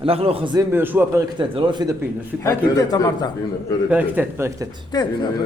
אנחנו אוחזים ביהושע פרק ט', זה לא לפי דפים, לפי פרק פרק ט' אמרת. פרק ט', פרק ט'.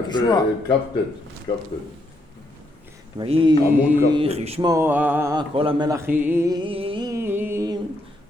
כשמוע. כ"ט, כ"ט. ויהי עמוד כ"ט. לשמוע כל המלכים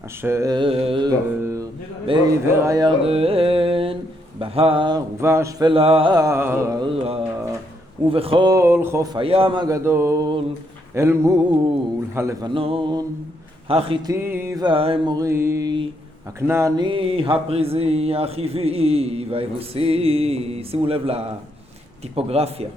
אשר בעבר הירדן, בהר ובשפלה ובכל חוף הים הגדול אל מול הלבנון, החיטי והאמורי, הכנעני, הפריזי, החיבי והיבוסי. שימו לב לטיפוגרפיה.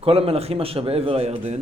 כל המלכים אשר בעבר הירדן,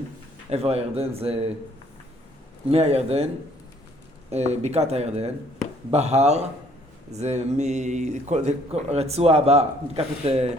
עבר הירדן זה מהירדן, אה, בקעת הירדן, בהר זה הרצועה הבאה, ניקח את אה,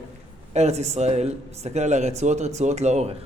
ארץ ישראל, תסתכל על הרצועות רצועות לאורך.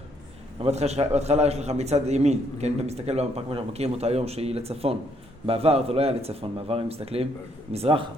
בהתחלה יש לך- מצד ימין, כן, אתה מסתכל במפה כמו שאנחנו מכירים אותה היום שהיא לצפון. בעבר זה לא היה לצפון, בעבר הם מסתכלים מזרחה.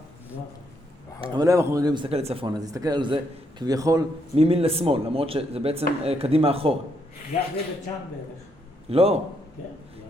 אבל היום אנחנו רגילים להסתכל לצפון, אז נסתכל על זה כביכול מימין לשמאל, למרות שזה בעצם אה, קדימה אחורה. זה הרבה בית שם בערך. לא, כן.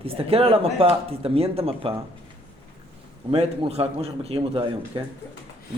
תסתכל על המפה, תדמיין את המפה, עומדת מולך כמו שאנחנו מכירים אותה היום, כן?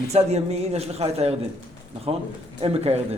מצד ימין יש לך את הירדן, נכון? עמק הירדן.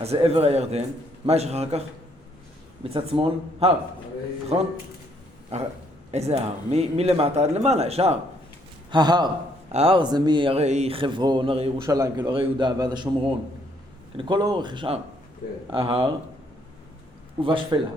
אז זה עבר הירדן, מה יש לך אחר כך? מצד שמאל, הר, נכון? איזה הר? מלמטה עד למעלה, יש הר. ההר, ההר זה מהרי חברון, הרי ירושלים, כאילו הרי יהודה ועד השומרון. כן, לכל האורך יש הר. ההר ובשפלה.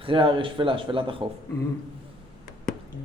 אחרי ההר יש שפלה, שפלת החוף.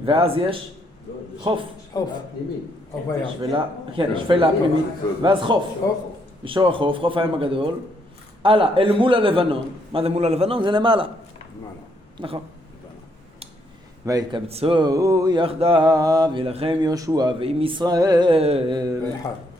ואז יש חוף. חוף. חוף. שפלה, כן, שפלה פנימית, ואז. חוף. מישור החוף, חוף הים הגדול. הלאה, אל מול הלבנון. מה זה מול הלבנון? זה למעלה. נכון. ויקבצו יחדיו ילחם יהושע ועם ישראל.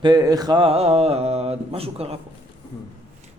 פה אחד. משהו קרה פה.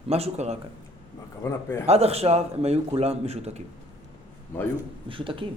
משהו קרה כאן. מה הכוונה פה אחד? עד עכשיו הם היו כולם משותקים. מה היו? משותקים.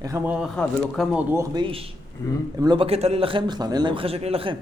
איך אמרה רחב? ולא קמה עוד רוח באיש. הם לא בקטע להילחם בכלל, אין להם חשק להילחם.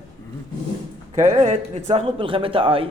כעת ניצחנו את מלחמת האי,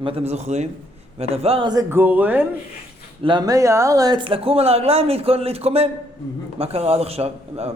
אם אתם זוכרים, והדבר הזה גורם לעמי הארץ לקום על הרגליים להתקומם. מה קרה עד עכשיו?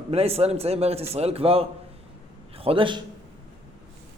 בני ישראל נמצאים בארץ ישראל כבר חודש,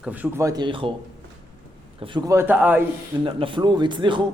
כבשו כבר את יריחו, כבשו כבר את האי, נפלו והצליחו.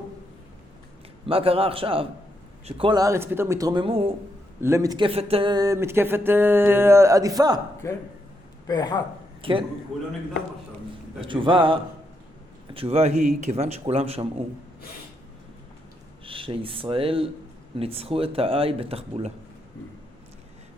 מה קרה עכשיו? שכל הארץ פתאום התרוממו למתקפת אה, מתקפת אה, עדיפה. כן. פה אחד. כן. כולם נגדם עכשיו. התשובה, התשובה היא, כיוון שכולם שמעו שישראל ניצחו את האי בתחבולה.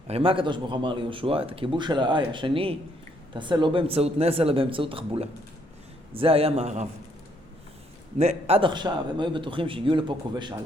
הרי מה הקדוש ברוך הוא אמר ליהושע? את הכיבוש של האי השני תעשה לא באמצעות נס אלא באמצעות תחבולה. זה היה מערב. עד עכשיו הם היו בטוחים שהגיעו לפה כובש על.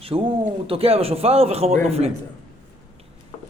שהוא תוקע בשופר וחומות נופלים.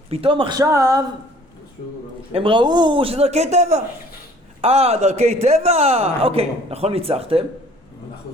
פתאום עכשיו הם ראו שזה דרכי טבע. אה, דרכי טבע? אנחנו אוקיי. נכון ניצחתם,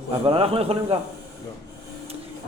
אבל אנחנו יכולים גם.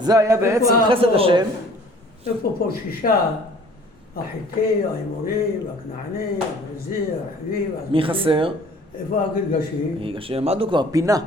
זה היה בעצם חסד? השם. איפה פה שישה? החיטי, האמורי, והכנעני, והפריזי, החיבי. מי חסר? איפה הגלגשי? רגע, שלמדנו כבר, פינה.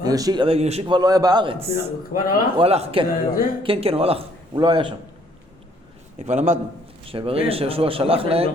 אבל גרשי כבר לא היה בארץ. כבר הלך? הוא הלך, כן. כן, כן, הוא הלך. הוא לא היה שם. כבר למדנו, שברגע כן, שיהושע שלח להם.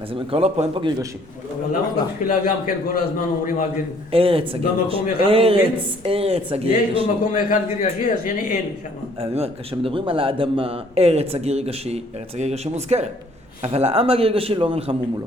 אז הם כבר לא פה, אין פה גרגשים. אבל למה בתפילה גם כן כל הזמן אומרים הגל? ארץ במקום הגרגשים. ארץ, ארץ יש הגרגשים. במקום אחד גלגשי, אז שני אין שם. אני אומר, כשמדברים על האדמה, ארץ הגרגשי, ארץ הגרגשי מוזכרת. אבל העם הגרגשי לא נלחמו מולו.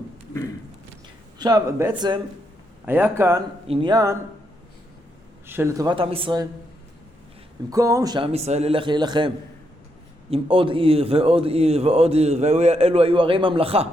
עכשיו, בעצם, היה כאן עניין של טובת עם ישראל. במקום שעם ישראל ילך להילחם עם עוד עיר ועוד עיר ועוד עיר, ואלו היו ערי ממלכה.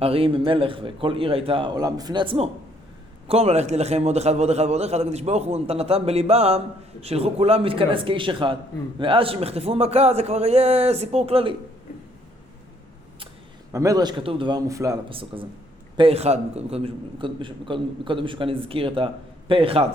ערים עם מלך, וכל עיר הייתה עולם בפני עצמו. במקום ללכת להילחם עוד אחד ועוד אחד ועוד אחד, הקדוש ברוך הוא נתן בליבם, שילכו כולם להתכנס כאיש אחד. ואז כשהם יחטפו מכה זה כבר יהיה סיפור כללי. במדרש כתוב דבר מופלא על הפסוק הזה. פה אחד, מישהו- מקודם מישהו כאן הזכיר את הפה אחד.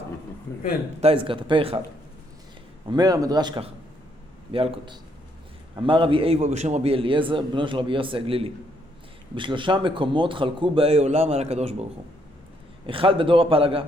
כן. אתה הזכרת, פה אחד. אומר המדרש ככה, ביאלקוט. אמר רבי איבו בשם רבי אליעזר, בנו של רבי יוסי הגלילי. בשלושה מקומות חלקו באי עולם על הקדוש ברוך הוא. אחד בדור הפלגה,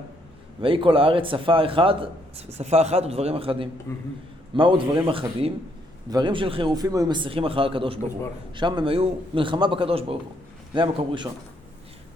ויהי כל הארץ שפה אחד, שפה אחת ודברים אחדים. מהו דברים אחדים? דברים של חירופים היו מסיחים אחר הקדוש ברוך הוא. שם הם היו מלחמה בקדוש ברוך הוא. זה היה מקום ראשון.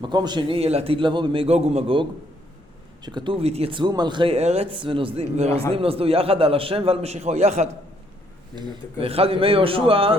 מקום שני יהיה לעתיד לבוא בימי גוג ומגוג, שכתוב, והתייצבו מלכי ארץ ורוזנים נוסדו יחד על השם ועל משיחו, יחד. ואחד מימי יהושע,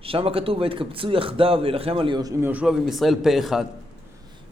שם כתוב, והתקבצו יחדיו להילחם עם יהושע ועם ישראל פה אחד.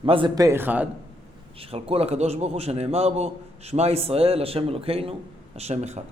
מה זה פה אחד? שחלקו לקדוש ברוך הוא, שנאמר בו, שמע ישראל, השם אלוקינו, השם אחד.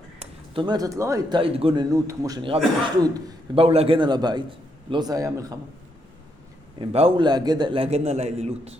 זאת אומרת, זאת לא הייתה התגוננות, כמו שנראה בפשטות, ובאו להגן על הבית. לא זה היה מלחמה. הם באו להגן, להגן על האלילות.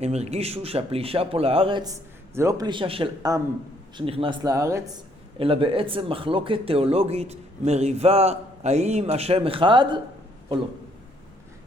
הם הרגישו שהפלישה פה לארץ זה לא פלישה של עם שנכנס לארץ, אלא בעצם מחלוקת תיאולוגית, מריבה, האם השם אחד או לא.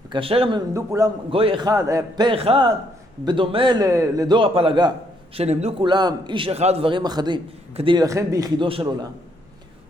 וכאשר הם עמדו כולם גוי אחד, פה אחד, בדומה לדור הפלגה, שנעמדו כולם איש אחד דברים אחדים, כדי להילחם ביחידו של עולם.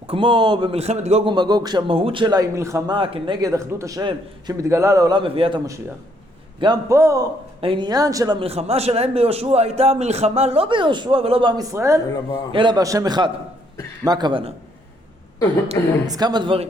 וכמו במלחמת גוג ומגוג, שהמהות שלה היא מלחמה כנגד אחדות השם שמתגלה לעולם מביאת המשיח. גם פה העניין של המלחמה שלהם ביהושע הייתה מלחמה לא ביהושע ולא בעם ישראל, אלא אלא בהשם אחד. מה הכוונה? אז כמה דברים.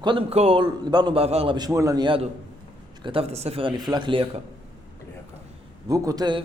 קודם כל, דיברנו בעבר על רבי שמואל לניאדו, שכתב את הספר הנפלא כלי יקר. והוא כותב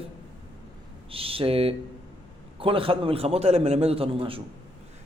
שכל אחד מהמלחמות האלה מלמד אותנו משהו.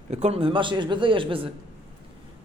וכל, ומה שיש בזה, יש בזה.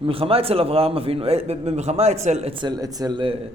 במלחמה אצל אברהם אבינו, אה, במלחמה אצל, אצל, אצל אה,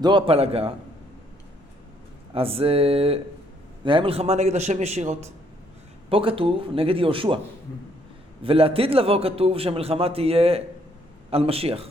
דור הפלגה, אז אה, זה היה מלחמה נגד השם ישירות. פה כתוב נגד יהושע. ולעתיד לבוא כתוב שהמלחמה תהיה על משיח.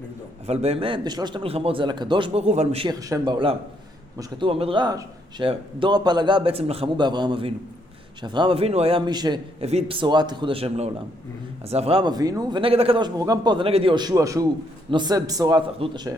נגדו. אבל באמת, בשלושת המלחמות זה על הקדוש ברוך הוא ועל משיח השם בעולם. כמו שכתוב במדרש, שדור הפלגה בעצם לחמו באברהם אבינו. שאברהם אבינו היה מי שהביא את בשורת איחוד השם לעולם. אז זה אברהם אבינו, ונגד הקדוש ברוך הוא, גם פה זה נגד יהושע שהוא נושא בשורת אחדות השם.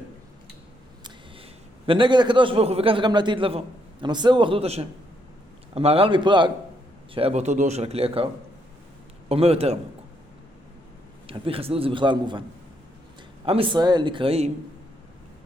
ונגד הקדוש ברוך הוא, וככה גם לעתיד לבוא. הנושא הוא אחדות השם. המהר"ל מפראג, שהיה באותו דור של הכלי יקר, אומר יותר עמוק. על פי חסידות זה בכלל מובן. עם ישראל נקראים,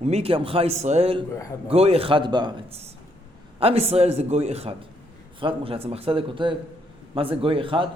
ומי כעמך ישראל, גוי אחד בארץ. עם ישראל זה גוי אחד. בפרט כמו שהצמח צדק כותב, מה זה גוי אחד?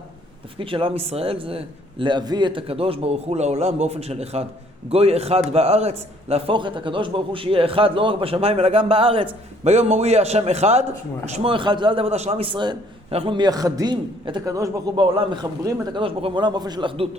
התפקיד של עם ישראל זה להביא את הקדוש ברוך הוא לעולם באופן של אחד. גוי אחד בארץ, להפוך את הקדוש ברוך הוא שיהיה אחד לא רק בשמיים אלא גם בארץ. ביום ההוא יהיה השם אחד, שמו אחד. זה על עבודה של עם ישראל. אנחנו מייחדים את הקדוש ברוך הוא בעולם, מחברים את הקדוש ברוך הוא בעולם באופן של אחדות.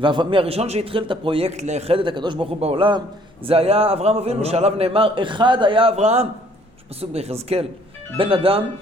ומהראשון שהתחיל את הפרויקט לאחד את הקדוש ברוך הוא בעולם, זה היה אברהם אבינו, שעליו נאמר, אחד היה אברהם. יש פסוק ביחזקאל, בן אדם,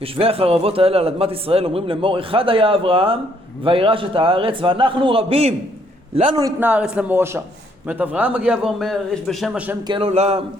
יושבי החרבות האלה על אדמת ישראל אומרים לאמור, אחד היה אברהם, וירש את הארץ, ואנחנו רבים, לנו ניתנה הארץ למורשה. זאת אומרת, אברהם מגיע ואומר, יש בשם השם כאל עולם,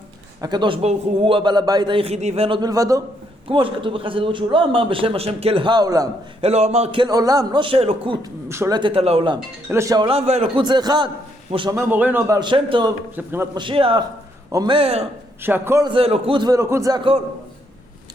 הקדוש ברוך הוא הוא הבעל הבית היחידי ואין עוד מלבדו. כמו שכתוב בחסידות שהוא לא אמר בשם השם כל העולם, אלא הוא אמר כל עולם, לא שאלוקות שולטת על העולם, אלא שהעולם והאלוקות זה אחד. כמו שאומר מורנו הבעל שם טוב, שבחינת משיח, אומר שהכל זה אלוקות ואלוקות זה הכל.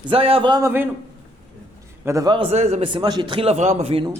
זה היה אברהם אבינו. והדבר הזה זה משימה שהתחיל אברהם אבינו,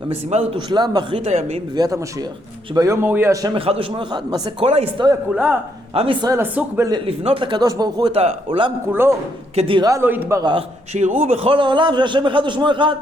והמשימה הזאת תושלם באחרית הימים, בביאת המשיח, שביום ההוא יהיה השם אחד ושמו אחד. למעשה כל ההיסטוריה כולה, עם ישראל עסוק בלבנות לקדוש ברוך הוא את העולם כולו כדירה לא יתברך, שיראו בכל העולם שהשם אחד ושמו אחד.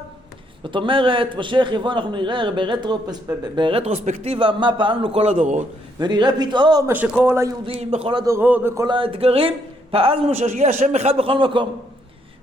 זאת אומרת, משיח יבוא, אנחנו נראה ברטרופס, ברטרוספקטיבה מה פעלנו כל הדורות, ונראה פתאום שכל היהודים בכל הדורות, בכל האתגרים, פעלנו שיהיה השם אחד בכל מקום.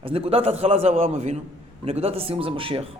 אז נקודת ההתחלה זה אברהם אבינו, ונקודת הסיום זה משיח.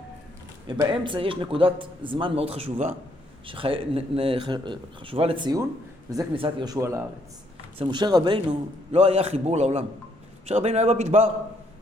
ובאמצע יש נקודת זמן מאוד חשובה, שחשובה לציון, וזה כניסת יהושע לארץ. אצל משה רבינו לא היה חיבור לעולם. משה רבינו היה במדבר,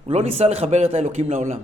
הוא לא ניסה לחבר את האלוקים לעולם.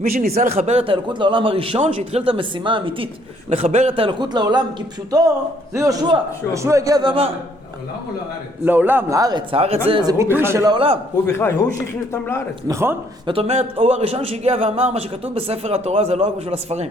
מי שניסה לחבר את האלוקות לעולם הראשון, שהתחיל את המשימה האמיתית, לחבר את האלוקות לעולם כפשוטו, זה יהושע. יהושע הגיע ואמר, לעולם או לארץ? לעולם, לארץ, הארץ זה, זה ביטוי של העולם. הוא בכלל, הוא שהכניס אותם לארץ. נכון? זאת אומרת, הוא הראשון שהגיע ואמר, מה שכתוב בספר התורה זה לא רק בשביל הספרים.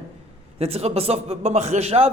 זה צריך להיות בסוף במחרשה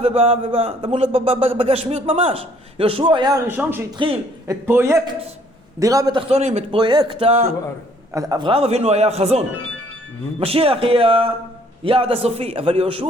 ובגשמיות ממש. יהושע היה הראשון שהתחיל את פרויקט דירה בתחתונים, את פרויקט ה... אברהם אבינו היה החזון. משיח יהיה היעד הסופי, אבל יהושע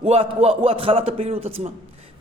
הוא, הוא, הוא התחלת הפעילות עצמה.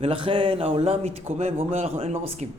ולכן העולם מתקומם ואומר, אנחנו- אני לא מסכים.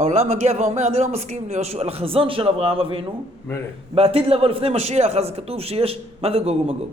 העולם מגיע ואומר, אני לא מסכים ליהושע, לחזון של אברהם אבינו, מלך. בעתיד לבוא לפני משיח, אז כתוב שיש, מה זה גוג ומגוג?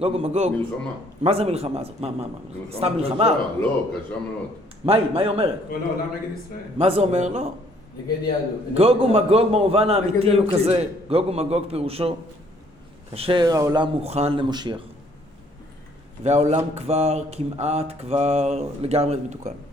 גוג ומגוג. מלחמה. מה זה מלחמה הזאת? מה, מה, מה? מלחמה סתם מלחמה? קשה, לא, קשה מאוד. מה היא? מה היא אומרת? כל העולם נגד ישראל. מה זה אומר? לא. נגד יהדות. גוג ומגוג במובן האמיתי הוא. כזה. גוג ומגוג פירושו כאשר העולם מוכן למשיח. והעולם כבר כמעט כבר לגמרי מתוקן.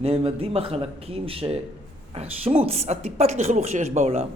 נעמדים החלקים שהשמוץ, הטיפת לכלוך שיש בעולם,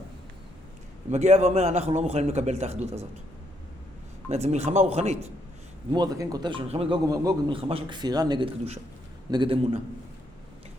מגיע ואומר, אנחנו לא מוכנים לקבל את האחדות הזאת. זאת אומרת, זו מלחמה רוחנית. דמור הזקן כותב שמלחמת גוג ומגוג היא מלחמה של כפירה נגד קדושה, נגד אמונה.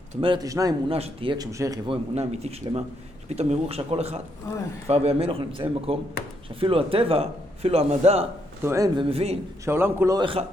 זאת אומרת, ישנה אמונה שתהיה כשמשיח יבוא אמונה אמיתית שלמה, שפתאום יראו איך שהכל אחד. כבר בימינו אנחנו נמצאים במקום שאפילו הטבע, אפילו המדע, טוען ומבין שהעולם כולו אחד.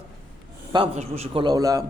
פעם חשבו שכל העולם,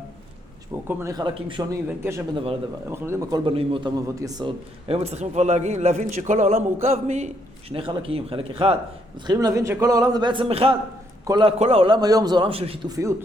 פה כל מיני חלקים שונים ואין קשר בין דבר לדבר. היום אנחנו יודעים הכל בנוי מאותם אבות יסוד. היום מצליחים כבר להגיד, להבין שכל העולם מורכב משני חלקים, חלק אחד. מתחילים להבין שכל העולם זה בעצם אחד. כל, ה- כל העולם היום זה עולם של שיתופיות.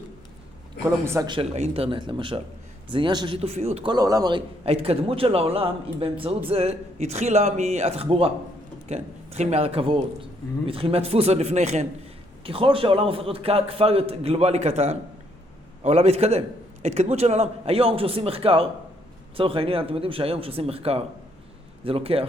כל המושג של האינטרנט למשל. זה עניין של שיתופיות. כל העולם, הרי ההתקדמות של העולם היא באמצעות זה, התחילה מהתחבורה, כן? התחיל מהרכבות, התחיל מהדפוס עוד לפני כן. ככל שהעולם הופך להיות כפר גלובלי קטן, העולם מתקדם. ההתקדמות של העולם, היום כשעושים מחקר, לצורך העניין, אתם יודעים שהיום כשעושים מחקר, זה לוקח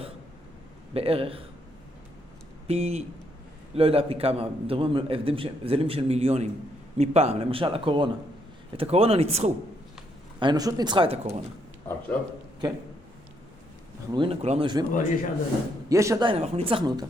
בערך פי, לא יודע פי כמה, מדברים על הבדלים של, מיליונים מפעם, למשל הקורונה. את הקורונה ניצחו. האנושות ניצחה את הקורונה, עכשיו? כן? אנחנו רואים, כולנו יושבים פה. אבל יש עדיין. יש עדיין, אנחנו ניצחנו אותם.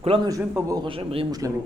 כולנו יושבים פה, ברוך השם, בריאים ושלמים.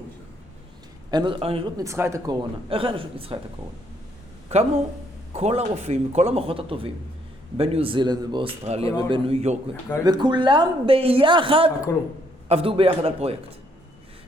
האנוש- האנושות ניצחה את הקורונה. איך האנושות ניצחה את הקורונה? קמו כל הרופאים, כל המוחות הטובים, בניו זילנד ובאוסטרליה. ובניו יורק. וכולם ביחד. עבדו ביחד על פרויקט.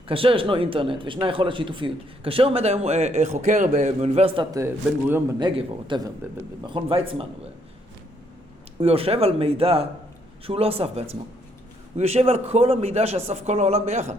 כאשר ישנו אינטרנט וישנה יכולת שיתופיות, כאשר עומד היום אה, אה, חוקר באוניברסיטת אה, בן גוריון בנגב, או whatever, במכון ויצמן, הוא יושב על מידע שהוא לא אסף בעצמו. הוא יושב על כל המידע שאסף כל העולם ביחד.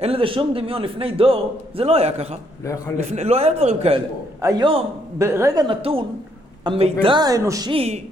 אין לזה שום דמיון. לפני דור זה לא היה ככה. לא יכול להיות. לפני, לא היה דברים כאלה. היום, ברגע נתון, המידע האנושי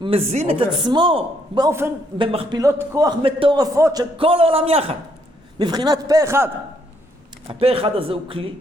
מזין את עובר. עצמו באופן, במכפילות כוח מטורפות של כל העולם יחד. מבחינת פה אחד. הפה אחד הזה הוא כלי.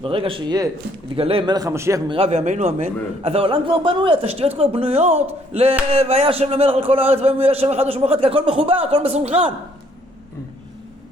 ברגע שיהיה, יתגלה מלך המשיח במהרה וימינו אמן, אמן. אז העולם כבר בנוי, התשתיות כבר בנויות, ל... והיה השם למלך על כל הארץ, ויהיה השם אחד ושמו אחד, כי הכל מחובר, הכל מסונכרן.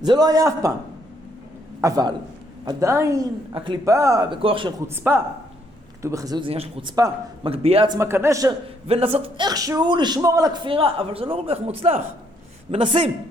זה לא היה אף פעם. אבל עדיין הקליפה בכוח של חוצפה, כתוב בחסידות זה עניין של חוצפה, מגביה עצמה כנשר, ולנסות איכשהו לשמור על הכפירה, אבל זה לא כל כך מוצלח. מנסים.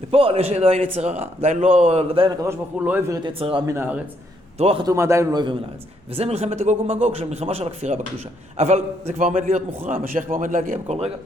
ופה יש עדיין יצר הרע, עדיין לא, עדיין הקדוש ברוך הוא לא העביר את יצר הרע מן הארץ. את רוח התאומה עדיין לא העביר מן הארץ. וזה מלחמת הגוג ומגוג, של מלחמה של הכפירה בקדושה. אבל זה כבר עומד להיות מוכרע, המשיח כבר עומד להגיע בכל רגע.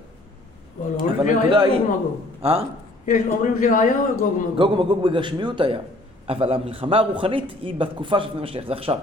אבל הנקודה היא... אה? יש אומרים שהיה גוג ומגוג. גוג ומגוג בגשמיות היה, אבל המלחמה הרוחנית היא בתקופה שלפני משיח, זה עכשיו.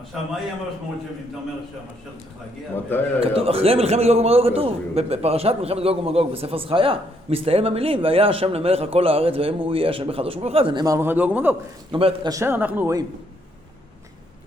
עכשיו, מה יהיה המשמעות של אם אתה אומר שהמשיח צריך להגיע? מתי היה? אחרי מלחמת גוג ומגוג כתוב. בפרשת מלחמת גוג ומגוג בספר זכריה, מסתיים המילים, והיה השם למלך על כל הארץ, והאם הוא יהיה השם אחד ושמו אחד, זה נאמר מלחמת גוג ומגוג. זאת אומרת, כאשר אנחנו רואים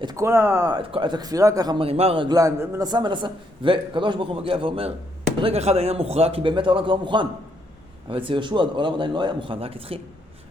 את כל ה... את, כל- את הכפירה ככה מרימה רגליים, ומנסה, מנסה, וקדוש ברוך הוא מגיע ואומר, ברגע אחד העניין מוכרע, כי באמת העולם כבר מוכן. אבל אצל יהושע העולם עדיין לא היה מוכן, רק התחיל.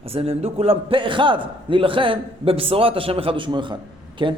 אז הם למדו כולם פה אחד להילחם בבשורת השם אחד ושמו אחד. כן?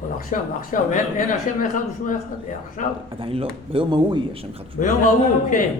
אבל עכשיו, עכשיו, אין אין השם אחד ושמו אחד, אה, עכשיו. עדיין לא. ביום ההוא יהיה השם אחד ושמו אחד. ביום ההוא, כן.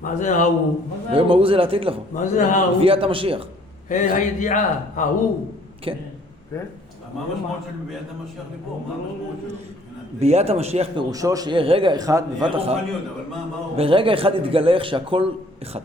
מה זה ההוא? ביום ההוא זה לעתיד לבוא. מה זה ההוא? ביאת המשיח. אה, הידיעה, ההוא. כן. כן? מה המשמעות של ביאת המשיח לפה? מה המשמעות שלו? ביאת המשיח פירושו שיהיה רגע אחד בבת אחת. ברגע אחד יתגלה איך שהכל אחד.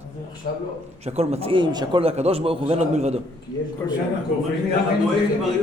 לא. שהכל מתאים, שהכל הקדוש ברוך הוא ואין עוד מלבדו.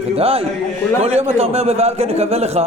ודאי. מתי- כל יום אתה אומר בבעל כן נקווה לך,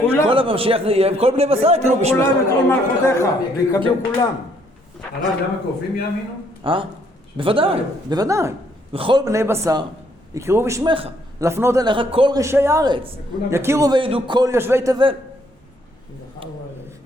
כל המשיח זה יהיה, כל בני בשר יקראו בשמך. כולם יקראו מלכותיך, ויקבלו כולם. הרב, גם הקרובים יאמינו? אה? בוודאי, בוודאי. וכל בני בשר יקראו בשמך. להפנות אליך כל רשעי הארץ. יכירו וידעו כל יושבי תבל.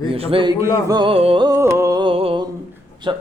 יושבי ויקבלו כולם. גבעון. עכשיו,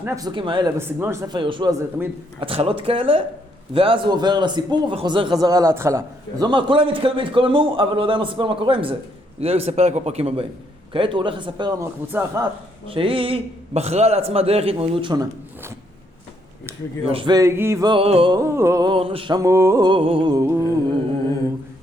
שני הפסוקים האלה בסגנון של ספר יהושע זה תמיד התחלות כאלה, ואז הוא עובר לסיפור וחוזר חזרה להתחלה. אז הוא אמר, כולם התק- התקוממו, אבל הוא עדיין לא סיפר מה קורה עם זה. זה הוא יספר רק בפרקים הבאים. כעת הוא הולך לספר לנו על קבוצה אחת, שהיא בחרה לעצמה דרך התמודדות שונה. יושבי גבעון שמעו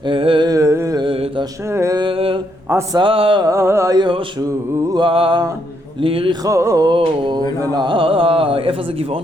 את אשר עשה יהושע ליריחו ולעי. איפה זה גבעון?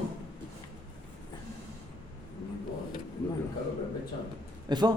איפה?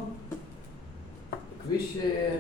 כביש... אה,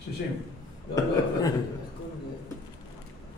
60. לא, לא, לא, איך קוראים לזה?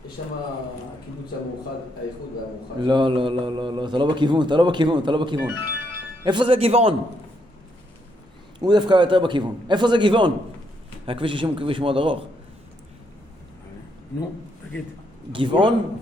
יש שם הקיבוץ המאוחד, האיחוד והמאוחד. לא, לא, לא, לא, לא, אתה לא בכיוון, אתה לא בכיוון, אתה לא בכיוון. איפה זה גבעון? הוא דווקא יותר בכיוון. איפה זה גבעון? הכביש 60 הוא כביש מאוד ארוך. נו, תגיד. גבעון,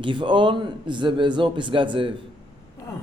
גבעון זה באזור פסגת זאב. אה,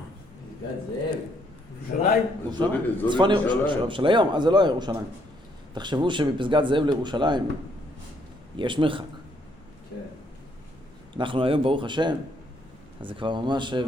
פסגת זאב. ירושלים? צפון ירושלים. של היום, אז זה לא ירושלים. תחשבו שמפסגת זאב לירושלים יש מרחק. כן. אנחנו היום, ברוך השם, אז זה כבר ממש שם.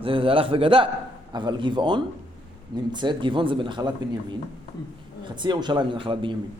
זה, זה הלך וגדל. אבל גבעון נמצאת, גבעון זה בנחלת בנימין, חצי ירושלים זה נחלת בנימין.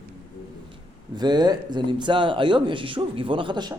וזה נמצא, היום יש יישוב, גבעון החדשה.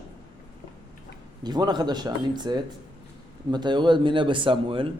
גבעון החדשה נמצאת, אם אתה יורד מנבה סמואל,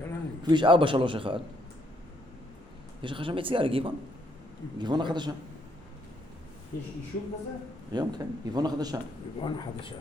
ירושלים. כביש 431, יש לך שם יציאה לגבעון, גבעון החדשה. יש יישוב כזה? היום כן, גבעון החדשה. גבעון חדשה.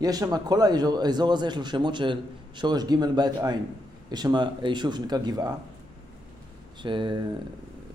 יש שם, כל האזור, האזור הזה יש לו שמות של שורש ג' בית עין. יש שם יישוב שנקרא גבעה, ש...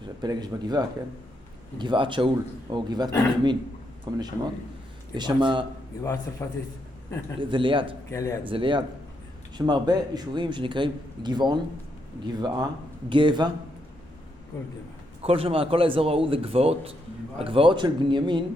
שפלג יש בגבעה, כן? גבעת שאול, או גבעת בנימין, כל מיני שמות. יש שם, גבעה צרפתית. זה ליד, כן, ליד. זה ליד. יש שם הרבה יישובים שנקראים גבעון, גבעה, גבע, כל גבעה. כל שם, כל האזור ההוא זה גבעות. הגבעות של בנימין,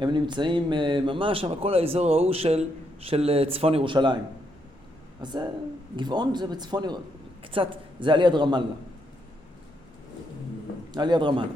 הם נמצאים אה, ממש שם, כל האזור ההוא של, של אה, צפון ירושלים. אז זה, גבעון זה בצפון ירושלים, קצת, זה על יד רמאללה. על יד רמאללה.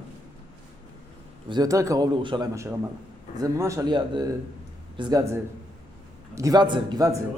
וזה יותר קרוב לירושלים מאשר רמאללה. זה ממש על יד אה, פסגת זאב. גבעת זאב, גבעת זאב.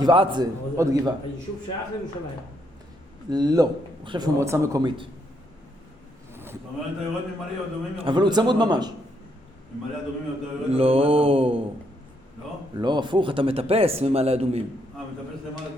גבעת זאב, עוד גבעה. היישוב שייך לירושלים. לא, אני חושב שהוא מועצה מקומית. אבל הוא צמוד ממש. ממעלה אדומים אתה יורד... לא, לא? לא, הפוך, אתה מטפס ממעלה אדומים.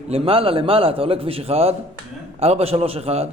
למעלה. למעלה, אתה עולה כביש אחד, כן? 431,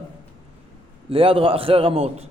ליד, ר- אחרי רמות.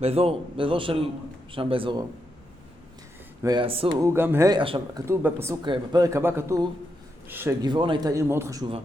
באזור, באזור של, שם באזור. ויעשו גם ה', עכשיו, כתוב בפסוק, בפרק הבא כתוב שגבעון הייתה עיר מאוד חשובה.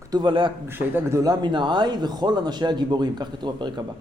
כתוב עליה שהייתה גדולה מן העי וכל אנשיה גיבורים, כך כתוב בפרק הבא.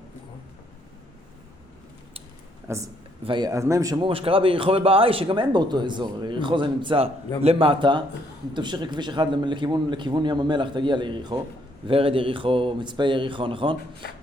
אז, אז מה הם שמעו מה שקרה ביריחו ובעי, שגם הם באותו אזור. יריחו זה נמצא למטה, אם תמשיך לכביש אחד לכיוון, לכיוון ים המלח, תגיע ליריחו, ורד יריחו, מצפה יריחו, נכון?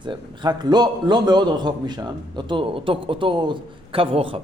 זה מרחק לא, לא מאוד רחוק משם, אותו, אותו, אותו קו רוחב.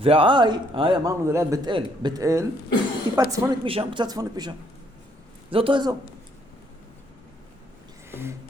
והעי, העי אמרנו זה ליד בית אל, בית אל, טיפה צפונית משם, קצת צפונית משם. זה אותו אזור.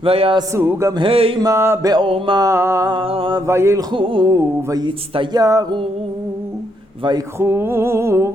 ויעשו גם המה בעורמה, וילכו ויצטיירו, ויקחו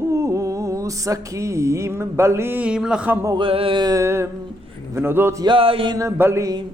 שקים בלים לחמורם, ונודות יין בלים,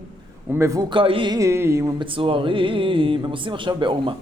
ומבוקעים ומצוערים. הם עושים עכשיו בעורמה.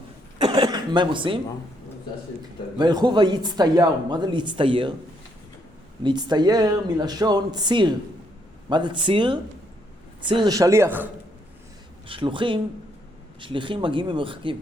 מה הם עושים? וילכו ויצטיירו. מה זה להצטייר? להצטייר מלשון ציר. מה זה ציר? ציר זה שליח. שלוחים, שליחים מגיעים ממרחקים.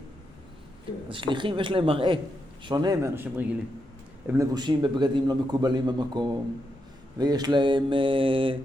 כן. אז שליחים יש להם מראה שונה מאנשים רגילים. הם לבושים בבגדים לא מקובלים במקום, ויש להם אה,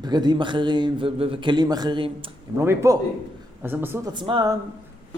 בגדים אחרים וכלים אחרים. הם לא מפה. אז הם עשו את עצמם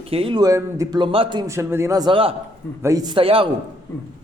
כאילו הם דיפלומטים של מדינה זרה, והצטיירו.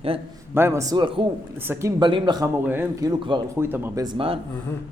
כן? מה הם עשו? לקחו שקים בלים לחמוריהם, כאילו כבר הלכו איתם הרבה זמן.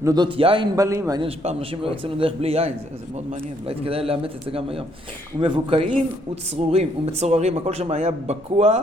נודות יין בלים, מעניין שפעם אנשים לא יוצאים לדרך בלי יין, זה, זה מאוד מעניין, אולי כדאי לאמץ את זה גם היום. ומבוקעים וצרורים ומצוררים, הכל שם היה בקוע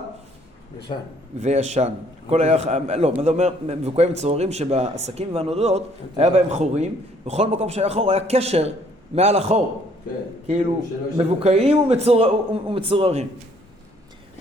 ישן. וישן. הכל היה, לא, מה זה אומר? מבוקעים וצוררים שבעסקים והנודות היה בהם חורים, בכל מקום שהיה חור היה קשר מעל החור. כן. כאילו. מבוקעים ומצור... ומצוררים.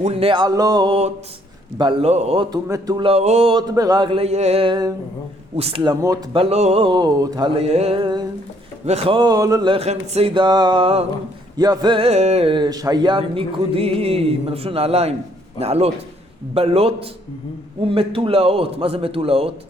ונעלות, בלות ומתולעות ברגליהם, וסלמות בלות עליהם, וכל לחם צידם יבש היה ניקודים, מלשון נעליים, נעלות, בלות ומתולעות. מה זה מתולעות?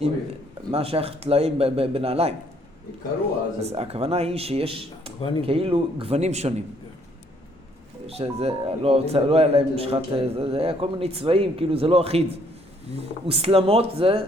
עם- מה שייך טלאים בנעליים? קראו אז. אז הכוונה היא שיש גוונים. כאילו גוונים שונים. שזה לא, לא היה להם משחת, זה, זה היה כל מיני צבעים, כאילו זה לא אחיד. וסלמות זה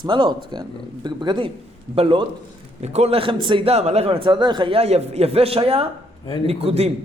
שמלות, כן, בגדים. בלות, וכל לחם צידם, הלחם לצד הדרך היה, יב- יבש היה, ניקודים.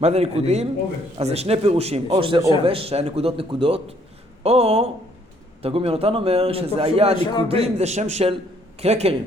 מה זה ניקודים? אז זה שני פירושים, או שזה. עובש, שהיה נקודות נקודות, או, תרגום יונתן אומר שזה היה ניקודים. זה שם של קרקרים,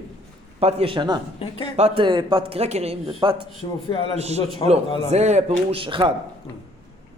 פת ישנה. כן. פת, אה, פת קרקרים זה פת... שמופיע על הנקודות שחורות. לא, על זה פירוש אחד.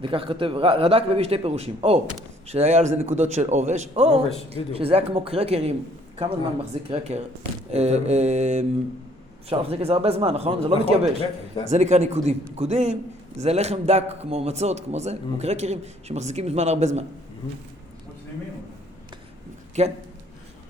וכך כותב, רד"ק מביא שתי פירושים. או שהיה על זה נקודות של עובש, או עובש. שזה היה כמו קרקרים. כמה זמן מחזיק קרקר? אה, אה, אפשר להחזיק את זה הרבה זמן, נכון? זה לא נכון, מתייבש. זה נקרא ניקודים. ניקודים זה לחם דק כמו מצות, כמו זה. כמו קרקרים, שמחזיקים זמן הרבה זמן. מוסלמים. כן.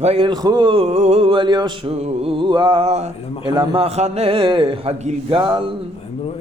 וילכו אל יהושע אל המחנה. הגלגל.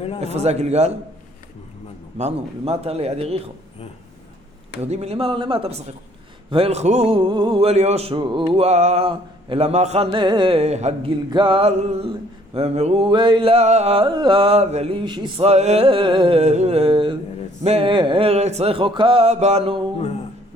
אלא... איפה זה הגלגל? אמרנו, למטה ליד יריחו. אה. יורדים מלמעלה למטה משחק. וילכו אל יהושע אל המחנה הגלגל ואמרו אליו אל איש ישראל מארץ רחוקה בנו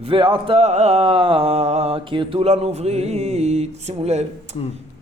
ועתה כרתו לנו ברית. שימו לב,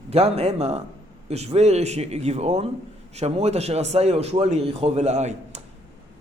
גם המה, יושבי גבעון, שמעו את אשר עשה יהושע ליריחו ולעי.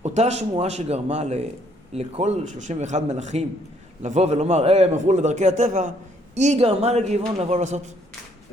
אותה שמועה שגרמה ל, לכל 31 מלכים לבוא ולומר, אה, הם עברו לדרכי הטבע, היא גרמה לגבעון לבוא לעשות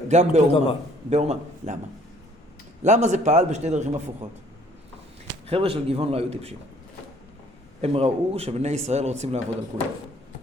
גם בעורמה. דבר. בעורמה. למה? למה זה פעל בשתי דרכים הפוכות? חבר'ה של גבעון לא היו טיפשים. הם ראו שבני ישראל רוצים לעבוד על כולם.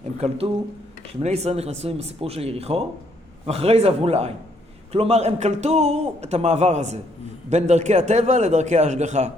הם קלטו שבני ישראל נכנסו עם הסיפור של יריחו, ואחרי זה עברו לעין. כלומר, הם קלטו את המעבר הזה, בין דרכי הטבע לדרכי ההשגחה.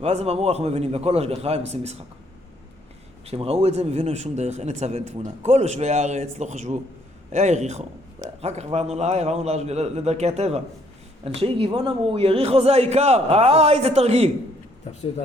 ואז הם אמרו, אנחנו מבינים, והכל השגחה, הם עושים משחק. כשהם ראו את זה, הם הבינו אין שום דרך, אין עצה ואין תמונה. כל יושבי הארץ לא חשבו, היה יריחו. אחר כך עברנו לעין, עברנו. לדרכי הטבע. אנשי גבעון אמרו, יריחו זה העיקר, אה, איזה תרגיל.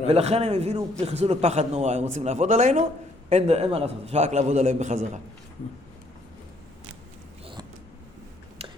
ולכן הם הבינו, נכנסו לפחד נורא, הם רוצים לעבוד עלינו, אין, אין מה לעשות, אפשר רק לעבוד עליהם בחזרה.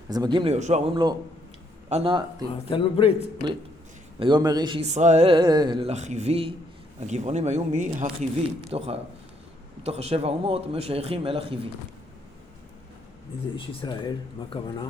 אז הם מגיעים ליהושע, אומרים לו, אנא, ת- תן לו ברית. ברית. ויאמר איש ישראל אל החיבי, הגבעונים היו מהחיבי, מתוך, ה, מתוך השבע אומות, הם היו שייכים אל החיבי. איזה איש ישראל? מה הכוונה?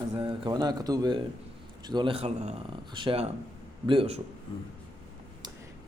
אז הכוונה, כתוב אה, שזה הולך על ראשי העם, בלי יהושע.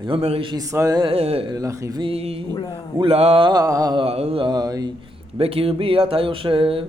ויאמר איש ישראל אל החיבי, אולי. אולי בקרבי אתה יושב,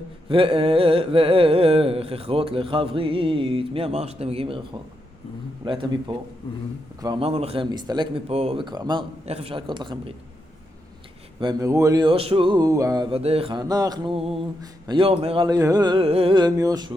ואיך אכרות לך ברית. מי אמר שאתם מגיעים מרחוק? אולי אתם מפה, וכבר אמרנו לכם להסתלק מפה, וכבר אמר, איך אפשר לקרות לכם ברית? ואמרו אל יהושע, עבדיך אנחנו, ויאמר עליהם יהושע,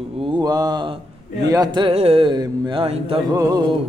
מי אתם, מאין תבואו?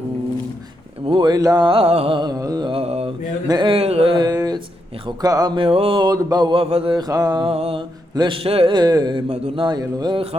אמרו אליו, מארץ רחוקה מאוד באו עבדיך, לשם אדוני אלוהיך,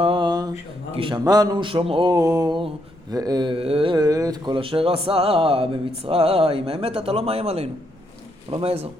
כי שמענו שומעו, ואת כל אשר עשה במצרים. האמת, אתה לא מאיים עלינו, אתה לא מאזור.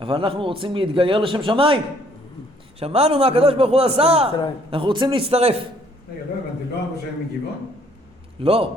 אבל אנחנו רוצים להתגייר לשם שמיים. שמענו מה הקדוש ברוך הוא עשה. אנחנו רוצים להצטרף. רגע, לא הבנתי, לא אמרו שהם מגבעון? לא,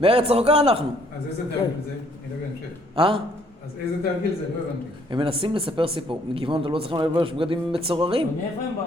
מארץ רחוקה אנחנו. אז איזה תרגיל זה? נדבר בהמשך. אה? אז איזה תרגיל זה? לא הבנתי. הם מנסים לספר סיפור. מגבעון אתם לא צריכים לבלוש בגדים מצוררים.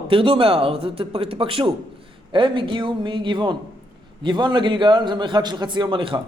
תרדו מההר, ת- תפ- תיפגשו. הם הגיעו מגבעון. גבעון לגלגל זה מרחק של חצי יום הליכה.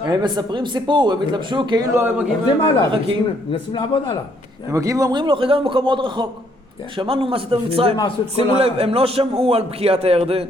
הם מספרים סיפור, הם התלבשו כאילו הם מגיעים מרחקים. מנסים- לעבוד עליו. הם מגיעים ואומרים לו, הגענו למקום מאוד רחוק. כן. שמענו מה עשית בשביל במצרים. זה שימו לב, הם לא שמעו על בקיעת הירדן,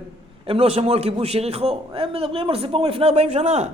הם לא שמעו על כיבוש יריחו, הם מדברים על סיפור מלפני 40 שנה.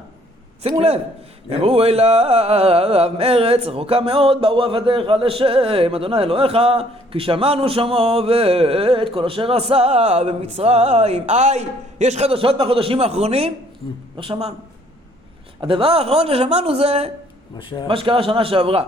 שימו לב. אמרו אליו, ארץ רחוקה מאוד, באו עבדיך לשם אדוני אלוהיך, כי שמענו שמו ואת כל אשר עשה במצרים. איי, יש חדשות מהחודשים האחרונים? לא שמענו. הדבר האחרון ששמענו זה. מה שקרה שנה שעברה.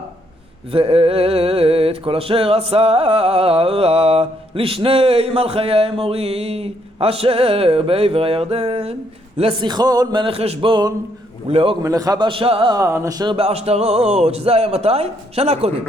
ואת כל אשר עשה לשני מלכי האמורי אשר בעבר הירדן לסיחון מלך חשבון ולאוג מלך הבשן אשר בעשתרות שזה היה מתי? שנה קודם.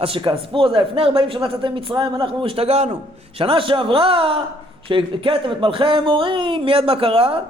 אז כשהסיפור הזה לפני 40 שנה יצאתם ממצרים אנחנו השתגענו. שנה שעברה שהכיתם את מלכי האמורים, מיד מה קרה?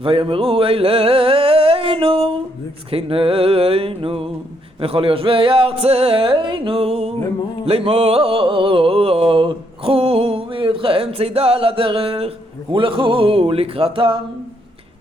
ויאמרו אלינו, זקנינו, וכל יושבי ארצנו, לאמור. קחו בידכם צידה לדרך, ולכו לקראתם.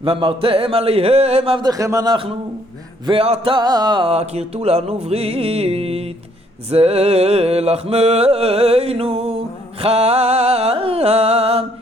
ואמרתם עליהם עבדיכם אנחנו, ועתה כרתו לנו ברית, זה לחמנו חם,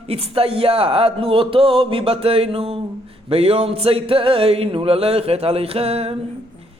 הצטיידנו אותו מבתינו, ביום צאתנו ללכת עליכם,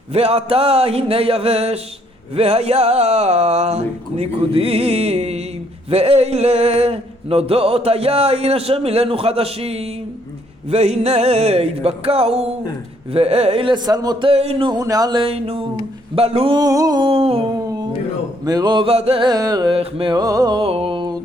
ועתה הנה יבש, והיה ניקודים, ואלה נודות היין אשר מילאנו חדשים. והנה התבקעו, ואלה שלמותינו ונעלינו, בלו מרוב הדרך מאוד.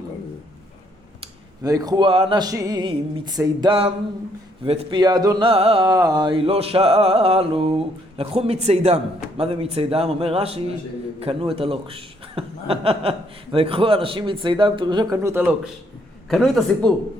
ויקחו האנשים מצידם, ואת פי אדוני לא שאלו. לקחו מצידם. מה זה מצידם? אומר רש"י, קנו את הלוקש. ויקחו האנשים מצידם, פירושו קנו את הלוקש. קנו את הסיפור.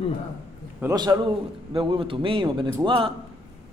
ולא שאלו באורים ותומים או בנבואה,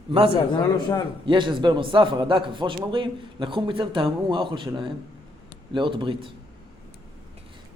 מה זה? למה לא שאלו? יש הסבר נוסף, הרד"ק ומפורשים אומרים, לקחו מצד טעמו האוכל שלהם לאות ברית.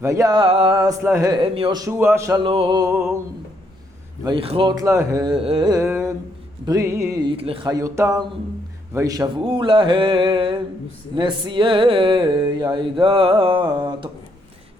ויעש להם יהושע שלום, ויכרות להם ברית לחיותם, וישבעו להם נשיאי העדה. טוב,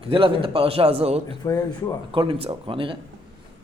כדי להבין את הפרשה הזאת, איפה היה ישוע? הכל נמצא, כבר נראה.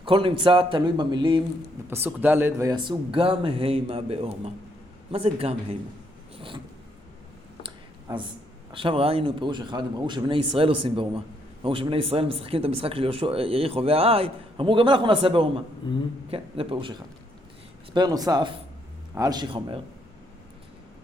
הכל נמצא תלוי במילים בפסוק ד' ויעשו גם הימה בעורמה. מה זה גם הימה? אז עכשיו ראינו פירוש אחד, הם ראו שבני ישראל עושים בעורמה. ראו שבני ישראל משחקים את המשחק של יהושע- יריחו והאי, אמרו גם אנחנו נעשה בעורמה. כן, זה פירוש אחד. הסבר נוסף, האלשיך אומר,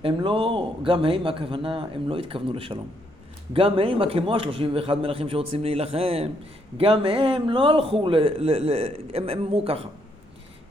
הם לא, גם הם, הכוונה, הם לא התכוונו לשלום. גם הם, כמו ה-31 מלכים שרוצים להילחם, גם הם לא הלכו ל... ל, ל הם, הם אמרו ככה.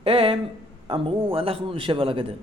הם אמרו, אנחנו נשב על הגדר.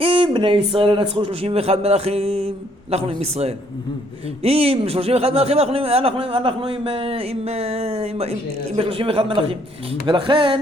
אם בני ישראל ינצחו 31 מלכים, אנחנו עם ישראל. אם 31 מלכים, אנחנו, עם- אנחנו, עם- אנחנו עם, אה, עם, אה, 31 מלכים. ולכן,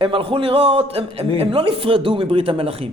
הם הלכו לראות, הם, הם, הם לא נפרדו מברית המלכים.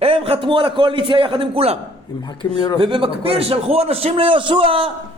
הם חתמו על הקואליציה יחד עם כולם. הם מחכים לראות. ובמקביל שלחו אנשים ליהושע,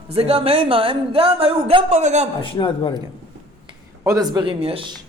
זה גם המה, הם גם היו גם פה וגם פה. שני הדברים. עוד הסברים יש.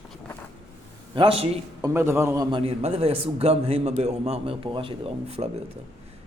רש"י אומר דבר נורא מעניין. מה זה ויעשו גם המה בעורמה? אומר פה רש"י דבר מופלא ביותר.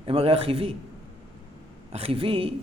הם הרי החיבי. החיבי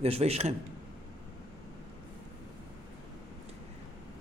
זה יושבי שכם.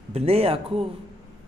בני יעקב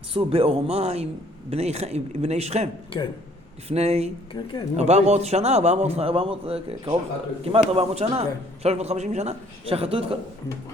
עשו בעורמה עם בני, עם בני שכם. כן. לפני כן, כן. נו, 400 הברית. שנה, 400, 400, אה, קרוב, כמעט 400 שנה, כן. 350 שנה, שחטו את כל...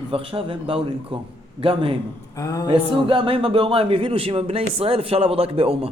ועכשיו הם באו לנקום, גם הם. אה. ויעשו גם הם בעורמה, הם הבינו שעם בני ישראל אפשר לעבוד רק בעורמה.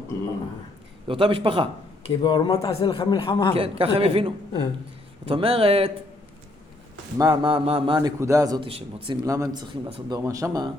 זו אותה משפחה, כי בעורמה תעשה לך מלחמה. כן, ככה הם הבינו. אה. זאת אומרת, מה, מה, מה, מה הנקודה הזאת שהם רוצים, למה הם צריכים לעשות בעורמה? שמה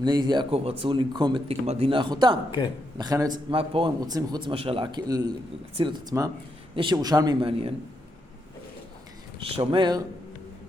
בני יעקב רצו לנקום את מדינה אחותם. כן. לכן מה פה הם רוצים חוץ מאשר להציל את עצמם? יש ירושלמי מעניין, שאומר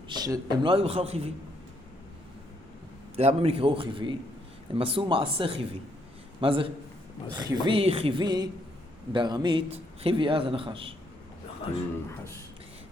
שהם לא היו בכלל חיבי. למה הם נקראו חיבי? הם עשו מעשה חיבי. מה זה? חיבי, חיבי, בארמית, חיבי אז זה נחש.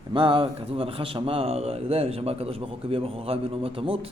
אמר, כתוב הנחש אמר, יודע, שמע הקדוש ברוך הוא כביע בכורך ממנו מה תמות.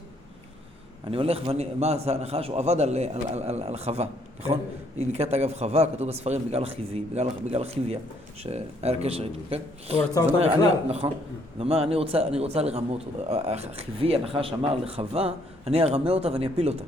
אני הולך ואני, מה עשה הנחש? הוא עבד על, על, על, על, על חווה, נכון? היא נקראת אגב חווה, כתוב בספרים בגלל החיבי, בגלל, בגלל החיביה, שהיה לה קשר איתו, כן? הוא רצה אותה אומר, אני- בכלל. נכון. הוא אומר, אני רוצה, אני רוצה לרמות אותה. החיבי, הנחש אמר לחווה, אני ארמה אותה ואני אפיל אותה.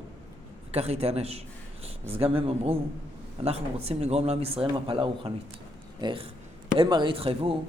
וככה היא תיענש. אז גם הם אמרו, אנחנו רוצים לגרום לעם ישראל מפלה רוחנית. איך? הם הרי התחייבו,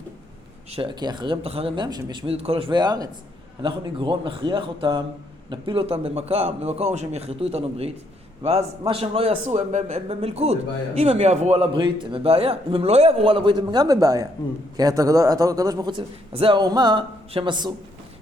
ש... כי אחריהם תחריהם הם, שהם ישמידו את כל יושבי הארץ. אנחנו נגרום, נכריח אותם, נפיל אותם במכה, במקום שהם יכרתו איתנו ברית, ואז מה שהם לא יעשו, הם, הם, הם במלכוד. אם הם יעברו על הברית, הם בבעיה. אם הם לא יעברו על הברית, הם גם בבעיה. כי אתה הקדוש ברוך הוא ציווה. אז זה העורמה שהם עשו.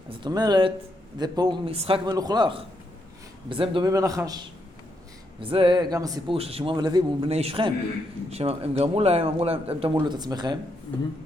אז זאת אומרת, זה פה משחק מלוכלך. בזה הם דומים לנחש. וזה גם הסיפור של שמעון ולוי מול בני שכם, שהם גרמו להם, אמרו להם, אתם תמולו את עצמכם,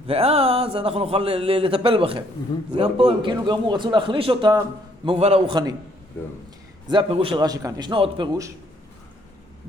ואז אנחנו נוכל לטפל בכם. אז גם פה הם כאילו גרמו, רצו להחליש אותם במובן הרוחני. זה הפירוש של רש"י כאן. ישנו עוד פירוש,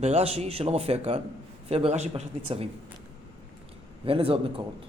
ברש"י, שלא מופיע כאן, מופיע ברש"י פרשת ניצבים. ואין לזה עוד מקורות.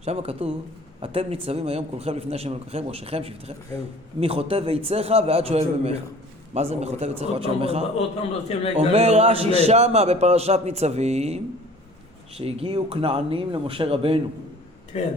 שם כתוב, אתם ניצבים היום כולכם לפני השם אלוקיכם, ראשיכם, שבטיכם, כן. מחוטב עציך ועד שואב ממך. מה זה מחוטב עציך ועד שואב ממך? עוד פעם רוצים להגיד אומר לנו, רש"י שמה בפרשת ניצבים, שהגיעו כנענים למשה רבנו. כן,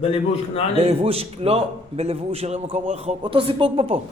בלבוש כנעני. בלבוש, לא, בלבוש של מקום רחוק. אותו סיפור כמו פה.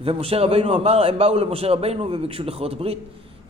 ומשה רבינו אמר, הם באו למשה רבינו וביקשו לכרות ברית.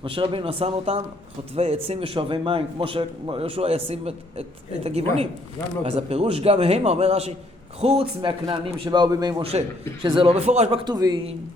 משה רבינו שם אותם חוטבי עצים ושואבי מים, כמו שיהושע ישים את, את, את הגבעונים. לא אז טוב. הפירוש גם המה, אומר רש"י, חוץ מהכנענים שבאו בימי משה, שזה לא מפורש בכתובים.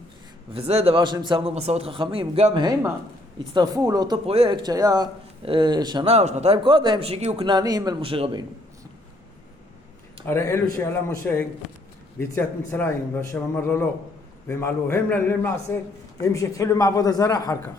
וזה דבר שנמצא לנו במסורת חכמים, גם המה הצטרפו לאותו פרויקט שהיה אה, שנה או שנתיים קודם, שהגיעו כנענים אל משה רבינו. הרי אלו שעלה משה ביציאת מצרים, והשם אמר לו לא, והם עלו הם למעשה, הם שהתחילו עם עבודה זרה אחר כך.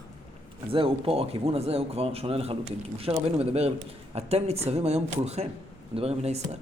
אז זהו, פה, הכיוון הזה הוא כבר שונה לחלוטין. כי משה רבנו מדבר, אתם ניצבים היום כולכם, מדבר עם בני ישראל.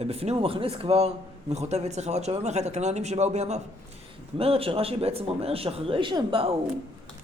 ובפנים הוא מכניס כבר מחוטב עץ חוות שוממך את הכנענים שבאו בימיו. זאת אומרת שרש"י בעצם אומר שאחרי שהם באו,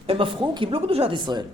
הם הפכו, קיבלו קדושת ישראל.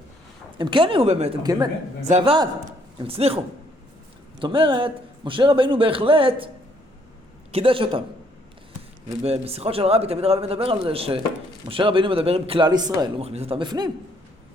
הם כן היו באמת, הם כן באמת, זה עבד, הם הצליחו. זאת אומרת, משה רבינו בהחלט קידש אותם. ובשיחות של הרבי, תמיד הרבי מדבר על זה שמשה רבינו מדבר עם כלל ישראל, הוא מכניס אותם בפנים.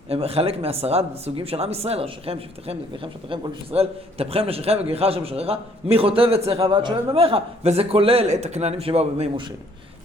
הם חלק מעשרה סוגים של עם ישראל, ראשיכם, שבטיכם, זקניכם, שבטיכם, כל איש ישראל, טפכם נשיכם וגריך השם בשעריך, מחוטב עציך ועד שואב ממך, וזה כולל את הכנענים שבאו בימי משה.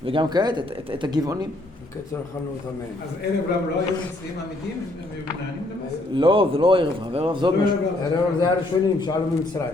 וגם כעת את, את, את הגבעונים. בקיצור, אכלנו אותם מהם. אז ערב רב לא היו נשיאים אמיתיים, הם היו מנהלים למעשה? לא, זה לא ערב רב, ערב רב זה עוד משהו. הרי זה הראשונים שעלו ממצרים.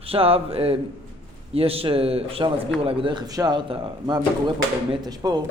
עכשיו, אה, יש, אה, אפשר להסביר אולי בדרך אפשר, את ה- מה מה קורה פה באמת, יש פה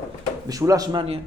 משולש מעניין.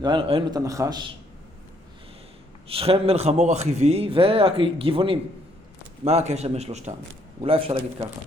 ראינו את הנחש, שכם בן חמור החיבי והגבעונים. מה הקשר בין שלושתם? אולי אפשר להגיד ככה.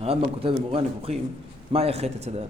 הרמב"ם כותב במורה הנבוכים, מה היה חטא עץ הדעת?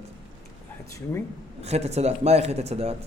חטא של מי? חטא עץ הדעת, מה היה חטא עץ הדעת?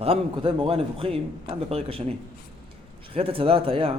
הרמב"ם כותב במורה הנבוכים, כאן בפרק השני, שחטא עץ הדעת היה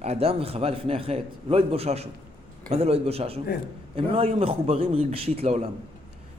שאדם וחווה לפני החטא לא התבוששו. מה זה לא התבוששו? כן. הם לא היו מחוברים רגשית לעולם.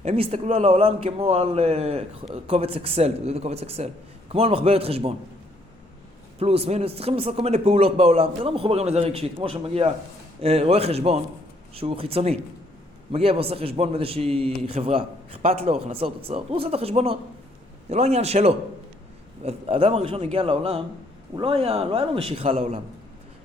הם הסתכלו על העולם כמו על אה, קובץ אקסל, אתה יודע קובץ אקסל? כמו על מחברת חשבון. פלוס, מינוס, צריכים לעשות כל מיני פעולות בעולם, זה לא מחוברים לזה רגשית, כמו שמגיע אה, רואה חשבון שהוא חיצוני, מגיע ועושה חשבון באיזושהי חברה, אכפת לו, הכנסות, תוצאות, הוא עושה את החשבונות, זה לא עניין שלו. האדם הראשון הגיע לעולם, הוא לא היה, לא היה לו משיכה לעולם.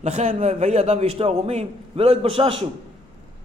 לכן, ויהי אדם ואשתו ערומים, ולא התבוששו.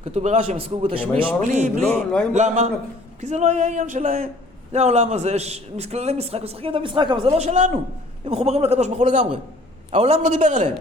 כתוב ברש"י, הם עסקו בתשמיש בלי, בלי, לא- לא למה? כי זה לא היה עניין שלהם. זה העולם הזה, יש כללי משחק, משחקים את המשחק, אבל זה לא שלנו. הם מחוברים לקדוש ברוך הוא לגמרי. העולם לא דיבר אליהם.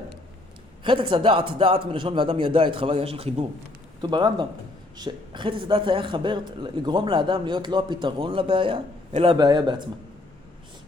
חטא עץ הדעת, דעת מלשון ואדם ידע את חוויה של חיבור. כתוב ברמב"ם, שחטא עץ הדעת היה חבר, לגרום לאדם להיות לא הפתרון לבעיה, אלא הבעיה בעצמה.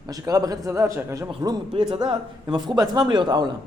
מה שקרה בחטא עץ הדעת, שכאשר הם אכלו מפרי עץ הדעת, הם הפכו בעצמם להיות העולם.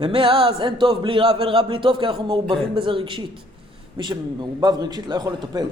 ומאז אין טוב בלי רע ואין רע בלי טוב, כי אנחנו מעורבבים כן. בזה רגשית. מי שמעורבב רגשית לא יכול לטפל.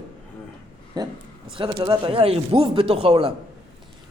כן? אז חטא עץ הדעת היה ערבוב בתוך העולם.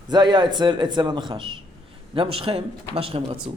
זה היה אצל, אצל הנחש. גם שכם, מה שכם רצו?